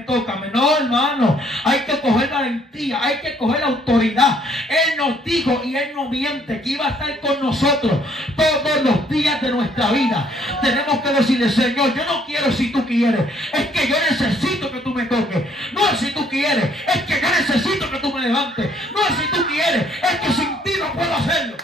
tócame. No, hermano, hay que coger valentía, hay que coger autoridad. Él nos dijo y Él no miente, que iba a estar con nosotros todos los días de nuestra vida. Tenemos que decirle, Señor, yo no quiero si tú quieres, es que yo necesito que tú me toques. No es si tú quieres, es que yo necesito que tú me levantes. No es si tú quieres, es que sin ti no puedo hacerlo.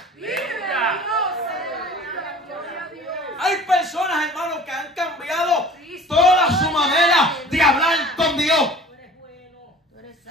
Hay personas, hermanos, que han cambiado toda su manera de hablar con Dios.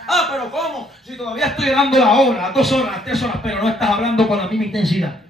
Ah, pero ¿cómo? Si todavía estoy dando la hora, dos horas, tres horas, pero no estás hablando con la misma intensidad.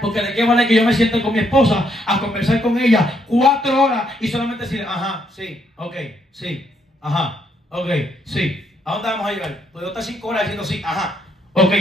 Porque de qué vale que yo me siente con mi esposa a conversar con ella cuatro horas y solamente decir, ajá, sí, ok, sí, ajá, ok, sí. ¿A dónde vamos a llegar? Puedo estar cinco horas diciendo sí, ajá, ok.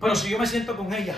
Pero si yo me siento con ella,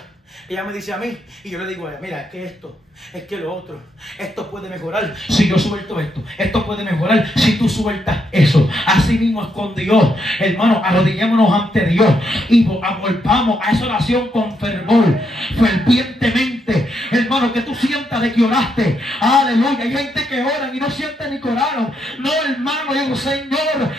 ella me dice a mí y yo le digo a ella, mira, es que esto, es que lo otro, esto puede mejorar si yo suelto esto, esto puede mejorar si tú sueltas eso. Así mismo es con Dios, hermano, arrodillémonos ante Dios y volvamos a esa oración con fervor, fervientemente, hermano, que tú sientas de que oraste, aleluya. Hay gente que ora y no siente ni que oraron. No, hermano, digo, Señor,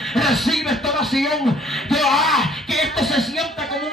recibe esta oración. Yo, ah, que esto se sienta como un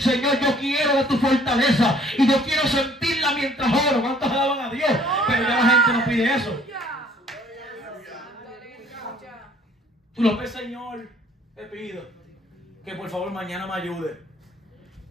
Señor, yo quiero de tu fortaleza y yo quiero sentirla mientras oro. ¿Cuántos alaban a Dios? Pero ya la gente no pide eso. Tú lo ves, Señor, te pido que por favor mañana me ayude.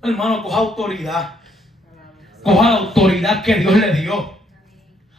Hermano, coja autoridad. Coja la autoridad que Dios le dio.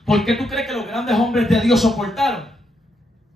¿Por qué tú crees que los grandes hombres de Dios soportaron?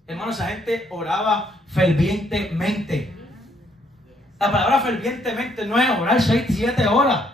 Hermano, esa gente oraba fervientemente. La palabra fervientemente no es orar 6, 7 horas.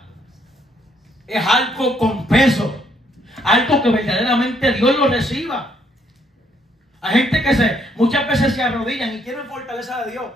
Es algo con peso. Algo que verdaderamente Dios lo reciba. Hay gente que se, muchas veces se arrodillan y quieren fortaleza de Dios.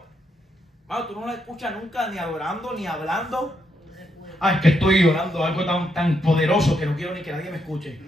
Hermano, tú no la escuchas nunca ni adorando ni hablando. Ay, que estoy orando algo tan, tan poderoso que no quiero ni que nadie me escuche.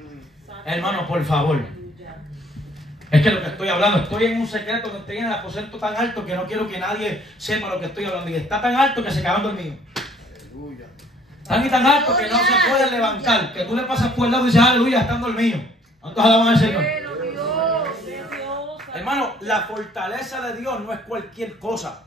Hermano, por favor. Es que lo que estoy hablando, estoy en un secreto que estoy en el aposento tan alto que no quiero que nadie sepa lo que estoy hablando. Y está tan alto que se quedan dormidos. Tan y tan alto que no se puede levantar. Que tú le pasas por el lado y dices, aleluya, están dormidos. ¿Cuántos alaban al Señor? Hermano, la fortaleza de Dios no es cualquier cosa.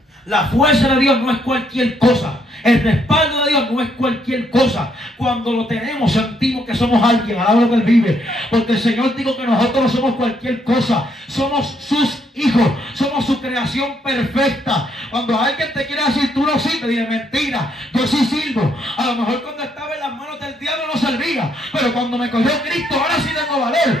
La fuerza de Dios no es cualquier cosa. El respaldo de Dios no es cualquier cosa. Cuando lo tenemos sentimos que somos alguien. Alaba lo que Él vive. Porque el Señor dijo que nosotros no somos cualquier cosa. Somos sus hijos. somos su creación perfecta. Cuando alguien te quiere decir tú no sirves, dile mentira, yo sí sirvo. A lo mejor cuando estaba en las manos del diablo no servía, pero cuando me cogió Cristo, ahora sí tengo valor.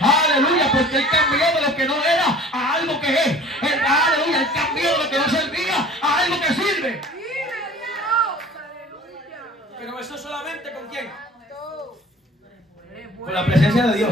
Aleluya, porque él cambió de lo que no era a algo que es. Aleluya, él cambió de lo que no a algo que sirve. Pero eso solamente con quién? Con la presencia de Dios.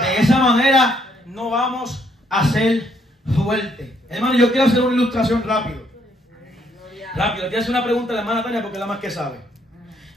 De esa manera no vamos a ser fuertes. Hermano, yo quiero hacer una ilustración rápido. Rápido. Te hace una pregunta a la hermana Tania porque es la más que sabe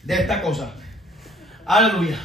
de esta cosa. Aleluya.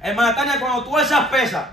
Hermana Tania, cuando tú esas pesas,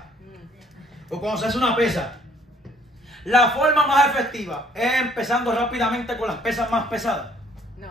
o cuando se hace una pesa, la forma más efectiva es empezando rápidamente con las pesas más pesadas. No,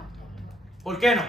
¿Por qué no?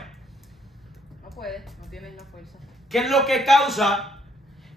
no puedes, no tienes la fuerza. ¿Qué es lo que causa?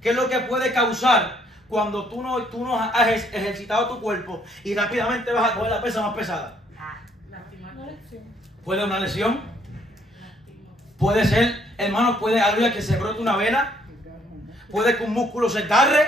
¿Qué es lo que puede causar cuando tú no, tú no has ejer- ejercitado tu cuerpo y rápidamente vas a coger la pesa más pesada? Puede una lesión. Puede ser, hermano, puede algo que se brote una vena. Puede que un músculo se carre.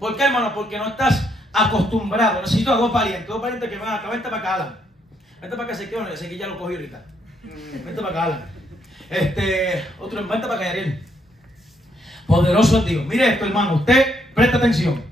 ¿Por qué, hermano? Porque no estás acostumbrado. Necesito a dos parientes. Dos parientes que vengan acá. Vente para acá, Alan. Vente para acá, sé que ya lo cogí ahorita. Vente para acá, Alan. Este, otro, vente para acá, Ariel. Poderoso es Dios. Mire esto, hermano. Usted presta atención.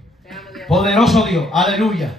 Poderoso Dios. Aleluya.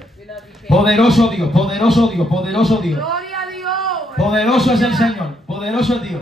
Poderoso Dios. Poderoso Dios. Poderoso Dios. Gloria a Dios. Poderoso es el Señor. Poderoso es Dios.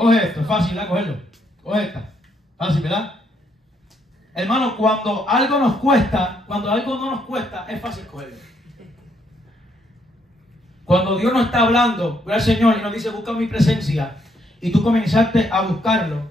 Coge esto, es fácil, ¿verdad? Cogerlo. Coge esta. Fácil, ¿verdad? Hermano, cuando algo nos cuesta, cuando algo no nos cuesta, es fácil cogerlo. Cuando Dios nos está hablando, al Señor, y nos dice, busca mi presencia, y tú comenzaste a buscarlo,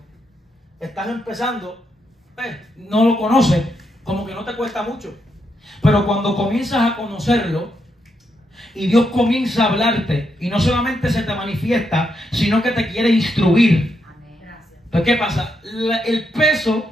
estás empezando, pues, no lo conoces, como que no te cuesta mucho. Pero cuando comienzas a conocerlo, y Dios comienza a hablarte, y no solamente se te manifiesta, sino que te quiere instruir. Entonces, ¿qué pasa? La- el peso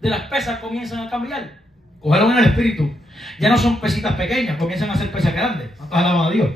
de las pesas comienzan a cambiar. Cogieron en el espíritu. Ya no son pesitas pequeñas, comienzan a ser pesas grandes. ¿Cuántos alaban a Dios?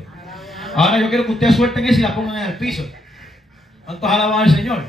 Ahora yo quiero que ustedes suelten eso y la pongan en el piso. ¿Cuántos alaban al Señor?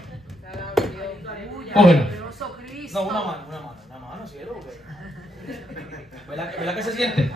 Cógela. Poderoso Cristo. No, una mano, una mano, una mano, cielo. ¿Verdad, ¿Verdad que se siente?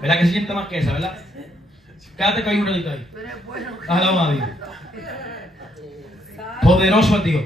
¿Verdad que se siente más que esa, verdad? Quédate que hay un ratito ahí. Alaba a Dios. Poderoso es Dios.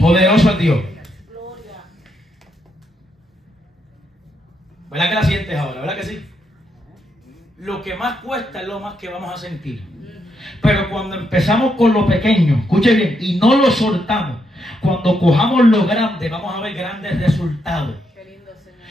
Poderoso es Dios. Gloria. ¿Verdad que la sientes ahora? ¿Verdad que sí? Lo que más cuesta es lo más que vamos a sentir. Pero cuando empezamos con lo pequeño, escuche bien, y no lo soltamos, cuando cojamos lo grande, vamos a ver grandes resultados.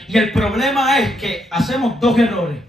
Y el problema es que hacemos dos errores.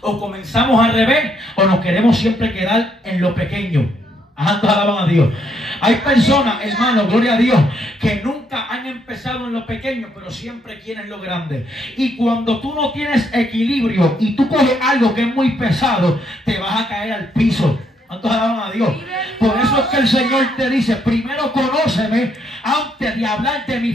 O comenzamos al revés o nos queremos siempre quedar en lo pequeño. A Dios. Hay personas, hermano, gloria a Dios, que nunca han empezado en lo pequeño, pero siempre quieren lo grande. Y cuando tú no tienes equilibrio y tú coges algo que es muy pesado, te vas a caer al piso. ¿Cuántos alaban a Dios? Por eso es que el Señor te dice, primero conóceme antes de hablar de mi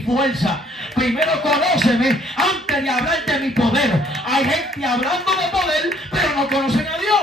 fuerza. Primero conóceme antes de hablar de mi poder. Hay gente hablando de poder, pero no conocen a Dios.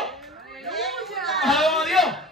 Alaban a Dios.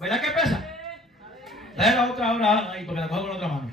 ¿Verdad que pesa? Dale la otra ahora ahí, porque la cojo con la otra mano.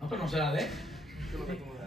No, pero no se la dé.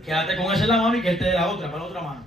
Quédate con esa en la mano y que él te dé la otra, para la otra mano.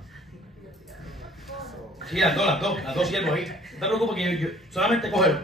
Sí, las dos, las dos, las dos siervos ahí. No te preocupes que yo, solamente cógelo.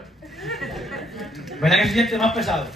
¿Verdad que se siente más pesado?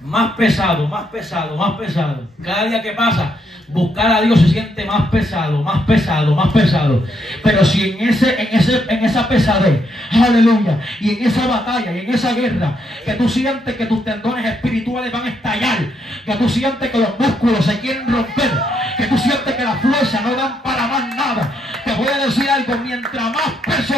Más pesado, más pesado, más pesado. Cada día que pasa, buscar a Dios se siente más pesado, más pesado, más pesado. Pero si en ese, en ese, en esa pesadez, aleluya, y en esa batalla, y en esa guerra, que tú sientes que tus tendones espirituales van a estallar, que tú sientes que los músculos se quieren romper, que tú sientes que las fuerzas no dan para más nada. Te voy a decir algo, mientras más peso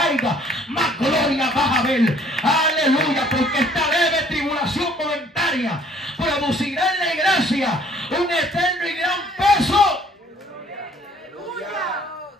haya, más gloria vas a ver. Aleluya, porque esta leve tribulación momentánea producirá en la iglesia un eterno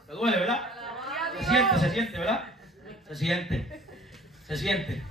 ¿Te duele, verdad? Se siente, se siente, ¿verdad? Se siente. Se siente.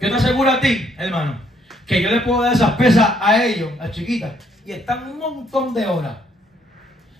Yo te aseguro a ti, hermano, que yo le puedo dar esas pesas a ellos, a chiquitas, y están un montón de horas.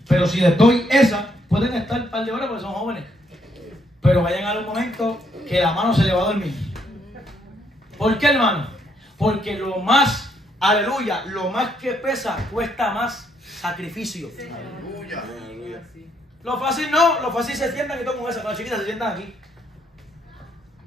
Pero si les doy esa, pueden estar un par de horas porque son jóvenes. Pero vayan a un momento que la mano se le va a dormir. ¿Por qué, hermano? Porque lo más aleluya, lo más que pesa cuesta más sacrificio. Aleluya. Lo fácil no, lo fácil se sientan y toman esa, con las chiquitas se sientan aquí.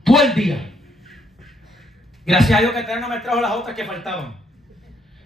Todo el día. Gracias a Dios que el no me trajo las otras que faltaban.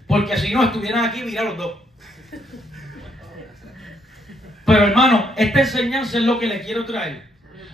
Porque si no, estuvieran aquí, mira los dos. Pero hermano, esta enseñanza es lo que le quiero traer.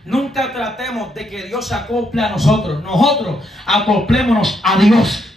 Nunca tratemos de que Dios se acople a nosotros. Nosotros acoplémonos a Dios.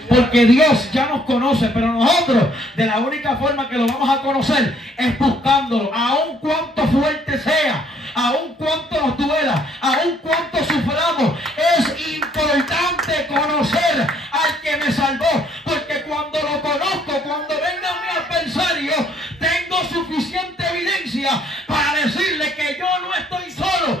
Porque Dios ya nos conoce, pero nosotros de la única forma que lo vamos a conocer es buscándolo, aun cuanto fuerte sea, aun cuanto nos duela, aun cuanto suframos. Es importante conocer al que me salvó, porque cuando lo conozco, cuando venga mi adversario, tengo suficiente evidencia para decirle que yo no estoy solo,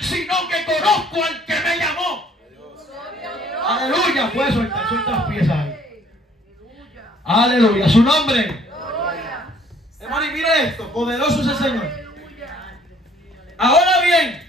sino que conozco al que me llamó. Aleluya, puede soltar, suelta las piezas. Aleluya, su nombre. Hermano, y mire esto, poderoso es el Señor. Ahora bien,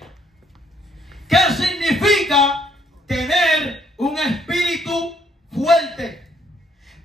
¿qué significa tener un espíritu fuerte?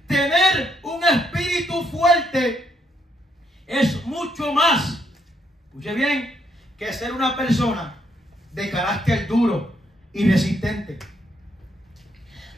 Tener un espíritu fuerte es mucho más, escuche bien, que ser una persona de carácter duro y resistente.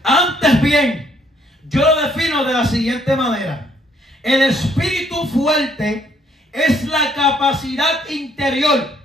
Antes bien, yo lo defino de la siguiente manera. El espíritu fuerte es la capacidad interior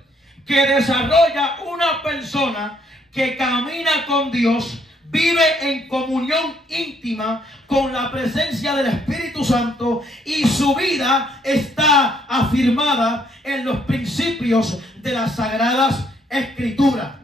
que desarrolla una persona que camina con Dios, vive en comunión íntima con la presencia del Espíritu Santo y su vida está afirmada en los principios de las sagradas escrituras.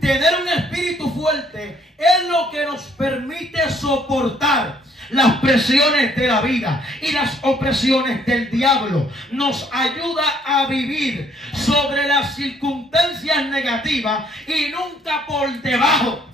Tener un espíritu fuerte es lo que nos permite soportar las presiones de la vida y las opresiones del diablo. Nos ayuda a vivir sobre las circunstancias negativas y nunca por debajo.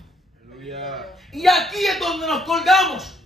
Y aquí es donde nos colgamos.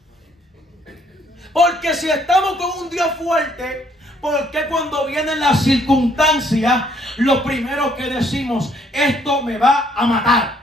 Porque si estamos con un Dios fuerte, ¿por qué cuando vienen las circunstancias, lo primero que decimos, esto me va a matar?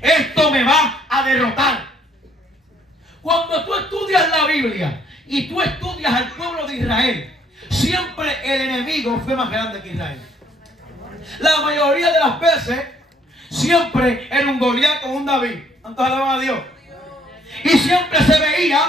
Esto me va a derrotar. Cuando tú estudias la Biblia y tú estudias al pueblo de Israel, siempre el enemigo fue más grande que Israel. La mayoría de las veces, siempre era un Goliat con un David. ¿Cuántos alaban a Dios? Y siempre se veía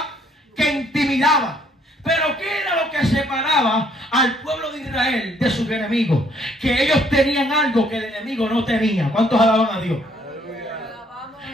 que intimidaba. Pero ¿qué era lo que separaba al pueblo de Israel de sus enemigos? Que ellos tenían algo que el enemigo no tenía. ¿Cuántos alaban a Dios?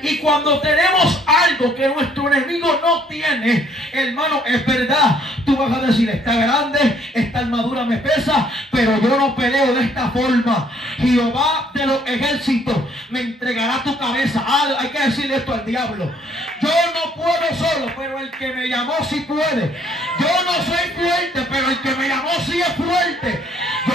Y cuando tenemos algo que nuestro enemigo no tiene, hermano, es verdad. Tú vas a decir, está grande, esta armadura me pesa, pero yo no peleo de esta forma. Jehová de los ejércitos me entregará tu cabeza. Hay que decirle esto al diablo. Yo no puedo solo, pero el que me llamó sí puede. Yo no soy fuerte, pero el que me llamó sí es fuerte. Yo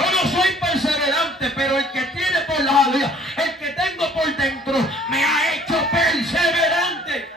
no soy perseverante, pero el que tiene por la aleluya, el que tengo por dentro, me ha hecho perseverante.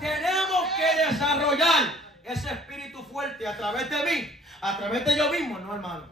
Tenemos que desarrollar ese espíritu fuerte a través de mí, a través de yo mismo, no hermano.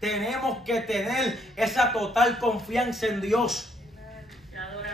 Tenemos que tener esa total confianza en Dios.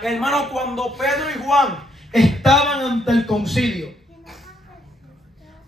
Hermano, cuando Pedro y Juan estaban ante el concilio,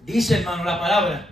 dice hermano la palabra,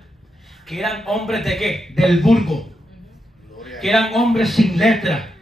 que eran hombres de qué? Del burgo, que eran hombres sin letra.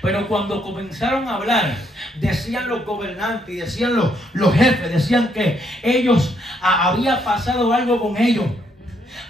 Pero cuando comenzaron a hablar, decían los gobernantes decían los, los jefes, decían que ellos había pasado algo con ellos.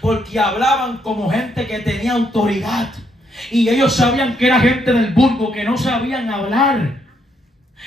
Porque hablaban como gente que tenía autoridad. Y ellos sabían que era gente del burgo, que no sabían hablar.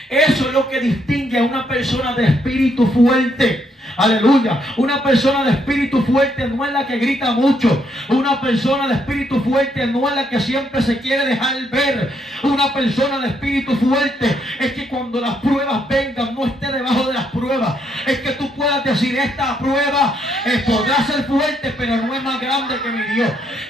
Eso es lo que distingue a una persona de espíritu fuerte. Aleluya. Una persona de espíritu fuerte no es la que grita mucho. Una persona de espíritu fuerte no es la que siempre se quiere dejar ver. Una persona de espíritu fuerte es que cuando las pruebas vengan no esté debajo de las pruebas. Es que tú puedas decir, esta prueba eh, podrá ser fuerte, pero no es más grande que mi Dios.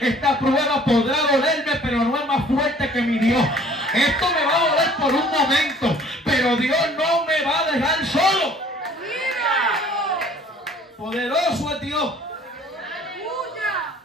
Esta prueba podrá dolerme, pero no es más fuerte que mi Dios. Esto me va a doler por un momento, pero Dios no me va a dejar solo. Poderoso es Dios.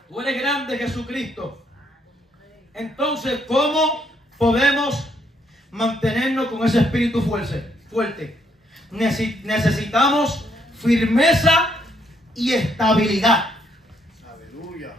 Tú eres grande, Jesucristo. Entonces, ¿cómo podemos mantenernos con ese espíritu fuerte? fuerte? Necesi- necesitamos firmeza y estabilidad. Aleluya.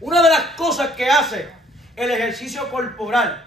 Una de las cosas que hace el ejercicio corporal,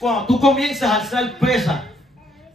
cuando tú comienzas a alzar pesa,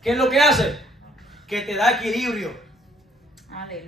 ¿qué es lo que hace? Que te da equilibrio,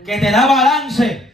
que te da balance.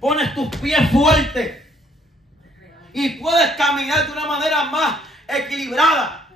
Pones tus pies fuertes y puedes caminar de una manera más equilibrada.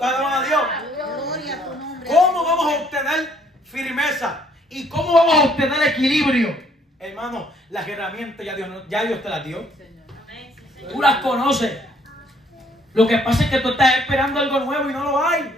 Alaban a Dios. Gloria a tu nombre. ¿Cómo vamos a obtener firmeza? ¿Y cómo vamos a obtener equilibrio? Hermano, las herramientas ya Dios, no- ya Dios te las dio. Tú las conoces. Lo que pasa es que tú estás esperando algo nuevo y no lo hay.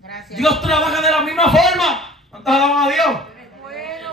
Gracias. Dios trabaja de la misma forma. ¿Cuántos alaban a Dios?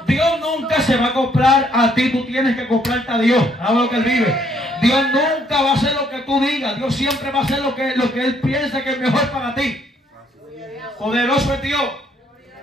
Dios nunca se va a comprar a ti, tú tienes que comprarte a Dios. Alaba lo que Él vive. Dios nunca va a hacer lo que tú digas. Dios siempre va a hacer lo que, lo que Él piensa que es mejor para ti. Poderoso es Dios.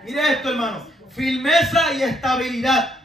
Mire esto, hermano. Firmeza y estabilidad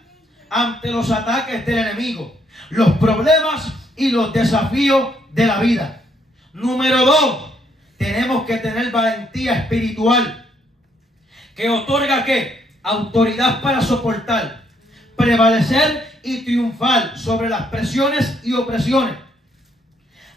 ante los ataques del enemigo, los problemas y los desafíos de la vida. Número dos, tenemos que tener valentía espiritual que otorga qué? Autoridad para soportar, prevalecer y triunfar sobre las presiones y opresiones.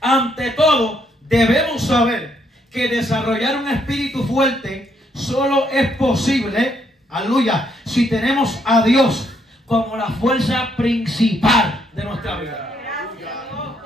Ante todo, debemos saber que desarrollar un espíritu fuerte solo es posible, aleluya, si tenemos a Dios como la fuerza principal de nuestra vida.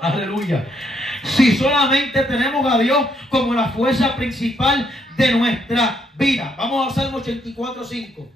Aleluya. Si solamente tenemos a Dios como la fuerza principal de nuestra vida. Vamos a Salmo 84.5.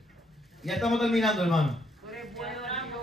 Ya estamos terminando, hermano.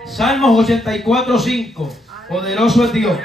Salmos 84.5. Poderoso es Dios.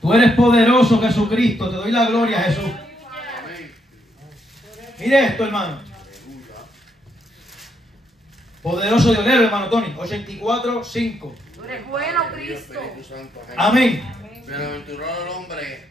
Tú eres poderoso, Jesucristo. Te doy la gloria, Jesús. Amén. Mire esto, hermano. Poderoso Dios. Léelo, hermano Tony. 84.5. Tú eres bueno, Cristo. Amén. Bienaventurado el hombre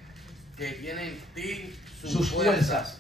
que tiene en ti sus, Sus fuerzas.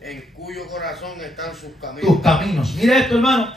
en cuyo corazón están sus tus caminos. caminos. Mire esto, hermano.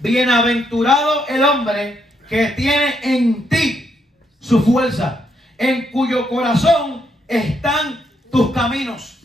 Bienaventurado el hombre que tiene en ti su fuerza, en cuyo corazón están tus caminos.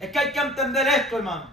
Es que hay que entender esto, hermano.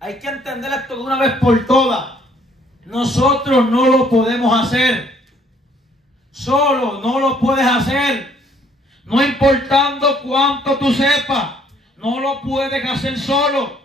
Hay que entender esto de una vez por todas. Nosotros no lo podemos hacer. Solo no lo puedes hacer. No importando cuánto tú sepas. No lo puedes hacer solo.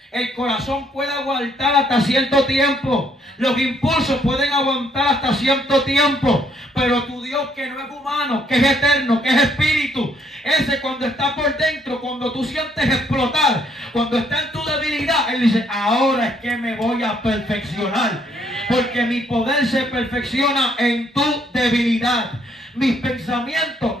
El corazón puede aguantar hasta cierto tiempo. Los impulsos pueden aguantar hasta cierto tiempo. Pero tu Dios que no es humano, que es eterno, que es espíritu. Ese cuando está por dentro, cuando tú sientes explotar, cuando está en tu debilidad, Él dice, ahora es que me voy a perfeccionar. Porque mi poder se perfecciona en tu debilidad. Mis pensamientos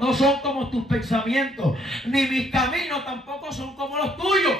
no son como tus pensamientos. Ni mis caminos tampoco son como los tuyos.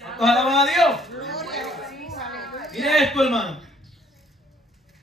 ¿Cuántos alaban a Dios? Mire esto, hermano.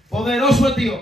Poderoso es Dios.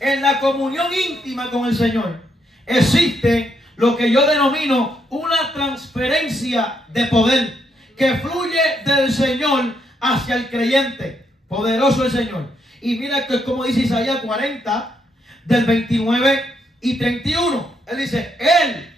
En la comunión íntima con el Señor existe lo que yo denomino una transferencia de poder que fluye del Señor hacia el creyente. Poderoso el Señor. Y mira que como dice Isaías 40, del 29 y 31. Él dice, Él,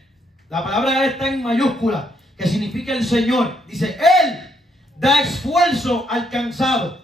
la palabra está en mayúscula, que significa el Señor. Dice, Él da esfuerzo al cansado.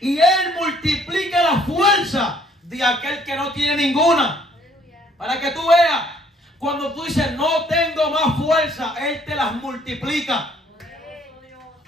Y Él multiplica la fuerza de aquel que no tiene ninguna. Para que tú veas, cuando tú dices, no tengo más fuerza, Él te las multiplica.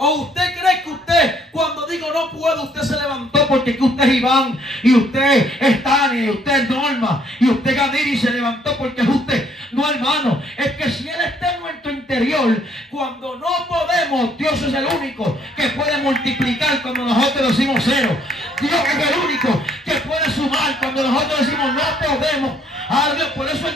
¿O usted cree que usted, cuando digo no puedo, usted se levantó porque que usted es Iván y usted es Tania y usted es Norma y usted Gadir y se levantó porque es usted? No, hermano, es que si Él está en nuestro interior, cuando no podemos, Dios es el único que puede multiplicar cuando nosotros decimos cero. Dios es el único que puede sumar cuando nosotros decimos no podemos. Ah, Dios, por eso Él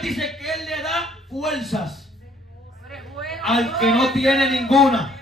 dice que Él le da fuerzas al que no tiene ninguna.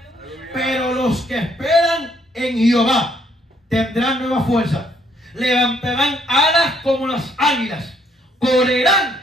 Pero los que esperan en Jehová tendrán nueva fuerza. Levantarán alas como las águilas. Correrán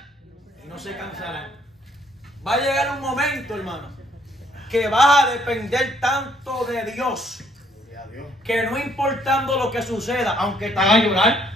y no se cansarán. Va a llegar un momento, hermano, que vas a depender tanto de Dios que no importando lo que suceda, aunque te haga llorar,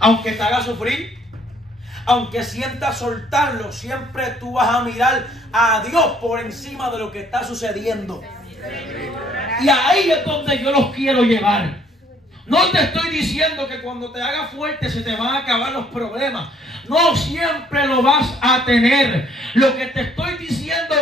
aunque te haga sufrir, aunque sientas soltarlo, siempre tú vas a mirar a Dios por encima de lo que está sucediendo. Y ahí es donde yo los quiero llevar. No te estoy diciendo que cuando te hagas fuerte se te van a acabar los problemas. No siempre lo vas a tener. Lo que te estoy diciendo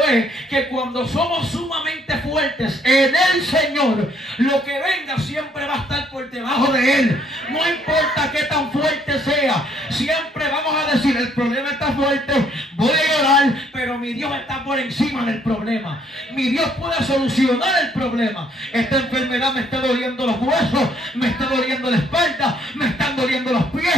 es que cuando somos sumamente fuertes en el Señor, lo que venga siempre va a estar por debajo de Él. No importa qué tan fuerte sea, siempre vamos a decir, el problema está fuerte, voy a llorar, pero mi Dios está por encima del problema. Mi Dios puede solucionar el problema. Esta enfermedad me está doliendo los huesos, me está doliendo la espalda, me están doliendo los pies,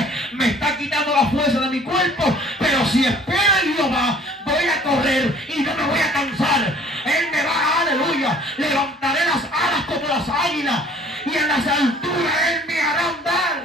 me está quitando la fuerza de mi cuerpo, pero si espero en Jehová, voy a correr y no me voy a cansar. Él me va, aleluya, levantaré las alas como las águilas y en las alturas Él me hará andar.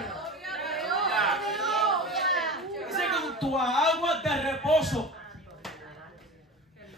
Dice junto a aguas de reposo.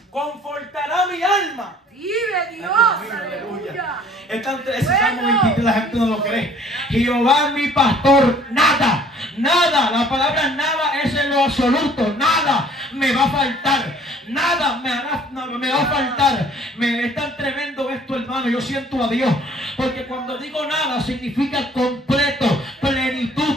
Confortará mi alma. Vive Dios, aleluya. Está entre ese Salmo 23, la gente no lo cree. Jehová es mi pastor, nada, nada, la palabra nada es en lo absoluto, nada me va a faltar, nada me, hará, me va a faltar. Me es tan tremendo esto, hermano, yo siento a Dios, porque cuando digo nada significa completo, plenitud,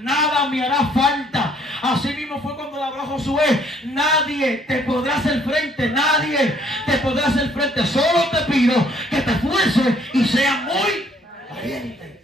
nada me hará falta. Así mismo fue cuando le habló Josué, nadie te podrá hacer frente, nadie te podrá hacer frente, solo te pido que te esfuerces y seas muy valiente.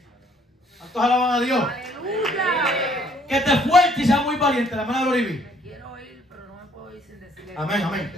¿Cuántos alaban a Dios? Aleluya. Que te esfuerces y seas muy valiente, la hermana Loribi. Quiero ir, pero no me puedo ir sin decirle. Amén, amén.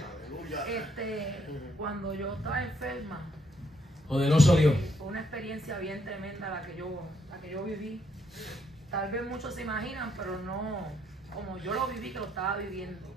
Este, cuando yo estaba enferma, Poderoso Dios. fue una experiencia bien tremenda la que yo, la que yo viví. Tal vez muchos se imaginan, pero no como yo lo viví, que lo estaba viviendo.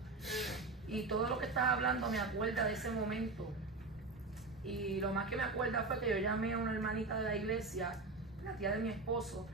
Y todo lo que estás hablando me acuerda de ese momento. Y lo más que me acuerda fue que yo llamé a una hermanita de la iglesia, la tía de mi esposo.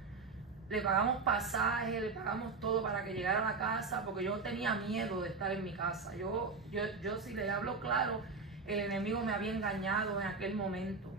Le pagamos pasaje, le pagamos todo para que llegara a la casa, porque yo tenía miedo de estar en mi casa. Yo, yo, yo si le hablo claro, el enemigo me había engañado en aquel momento.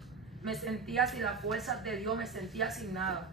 Me sentía sin las fuerzas de Dios, me sentía sin nada.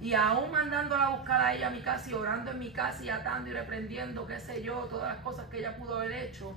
Y aún mandándola a buscar a ella a mi casa y orando en mi casa y atando y reprendiendo, qué sé yo, todas las cosas que ella pudo haber hecho,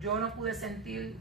yo no pude sentir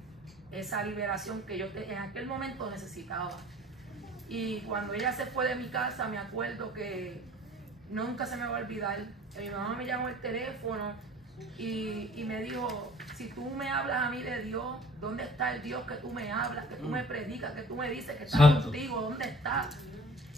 esa liberación que yo en aquel momento necesitaba. Y cuando ella se fue de mi casa, me acuerdo que nunca se me va a olvidar. Mi mamá me llamó el teléfono y, y me dijo, si tú me hablas a mí de Dios, ¿dónde está el Dios que tú me hablas, que tú me predicas, que tú me dices que está Santo. contigo? ¿Dónde está?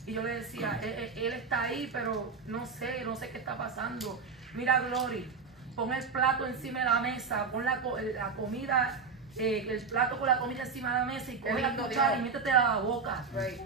Y yo le decía, él, él- él está ahí, pero no sé, no sé qué está pasando. Mira, Glory, pon el plato encima de la mesa, pon la, co- la comida, eh, el plato con la comida encima de la mesa y coge la cuchara y métete a la boca. Right.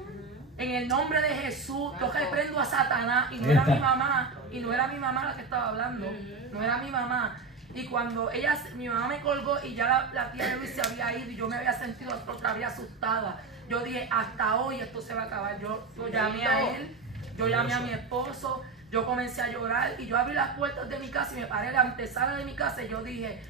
En el nombre de Jesús, yo reprendo a Satanás y no era mi mamá, y no era mi mamá la que estaba hablando, no era mi mamá. Y cuando ella, mi mamá me colgó y ya la, la tía de Luis se había ido y yo me había sentido otra vez asustada. Yo dije, hasta hoy esto se va a acabar. Yo, yo llamé a él, yo llamé a mi esposo, yo comencé a llorar y yo abrí las puertas de mi casa y me paré en la antesala de mi casa y yo dije,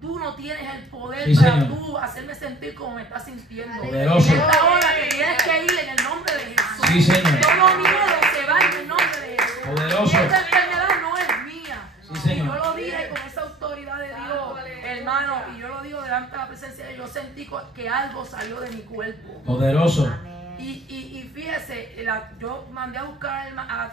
tú no tienes el poder Sí, para señor. tú hacerme sentir como me estás sintiendo. Poderoso. En esta hora que tienes que ir en el nombre de Jesús. Sí, señor. Todo miedo se va en el nombre de Jesús. Poderoso. Y esta enfermedad no es mía. Sí, señor. Y yo lo dije con esa autoridad de Dios, hermano, y yo lo digo delante de la presencia de Dios. Yo sentí que algo salió de mi cuerpo. Poderoso. Y, y, y fíjese, la- yo mandé a buscar a la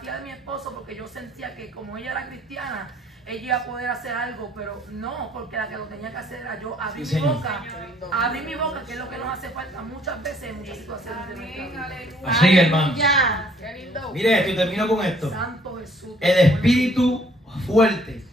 tía de mi esposo porque yo sentía que como ella era cristiana, ella iba a poder hacer algo, pero no, porque la que lo tenía que hacer era yo abrir Sí, mi señor. boca, abrir mi boca, que es lo que nos hace falta muchas veces en muchas situaciones de. Así, hermano. Ya. Qué lindo. Mire esto y termino con esto. Santo Jesús. El espíritu fuerte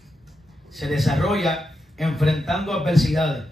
se desarrolla enfrentando adversidades.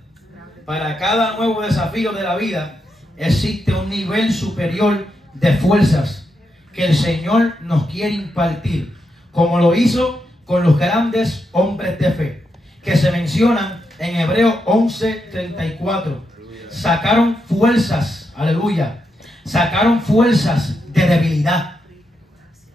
Para cada nuevo desafío de la vida existe un nivel superior de fuerzas que el Señor nos quiere impartir, como lo hizo con los grandes hombres de fe, que se mencionan en Hebreo 11:34. Sacaron fuerzas, aleluya, sacaron fuerzas de debilidad.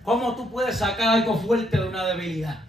¿Cómo tú puedes sacar algo fuerte de una debilidad?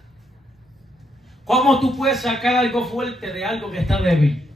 ¿Cómo tú puedes sacar algo fuerte de algo que está débil?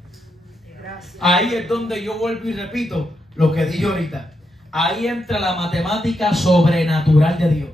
Gracias. Ahí es donde yo vuelvo y repito lo que dije ahorita. Ahí entra la matemática sobrenatural de Dios.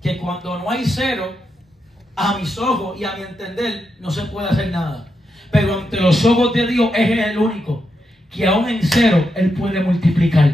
Que cuando no hay cero, a mis ojos y a mi entender no se puede hacer nada. Pero ante los ojos de Dios es el único que aún en cero Él puede multiplicar.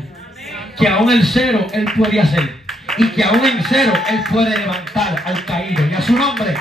Que aún en cero Él puede hacer. Y que aún en cero Él puede levantar al caído. Y a su nombre.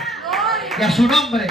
Y a su nombre.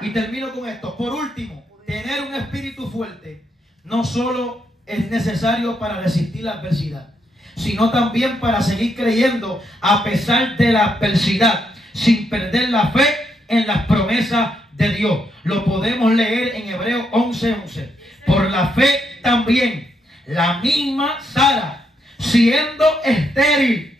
Y termino con esto. Por último, tener un espíritu fuerte no solo es necesario para resistir la adversidad, sino también para seguir creyendo a pesar de la adversidad, sin perder la fe en las promesas de Dios. Lo podemos leer en Hebreos 11:11. Por la fe también, la misma Sara, siendo estéril,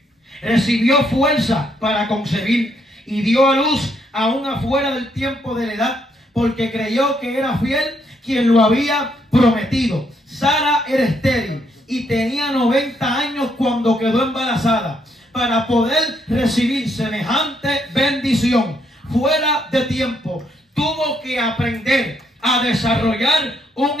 recibió fuerza para concebir y dio a luz aún afuera del tiempo de la edad, porque creyó que era fiel quien lo había prometido. Sara era estéril y tenía 90 años cuando quedó embarazada. Para poder recibir semejante bendición fuera de tiempo, tuvo que aprender a desarrollar un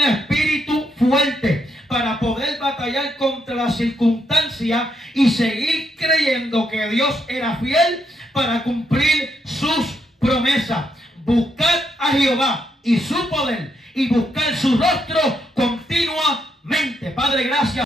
espíritu fuerte para poder batallar contra las circunstancias y seguir creyendo que Dios era fiel para cumplir sus promesas. Buscar a Jehová y su poder y buscar su rostro continuamente. Padre, gracias.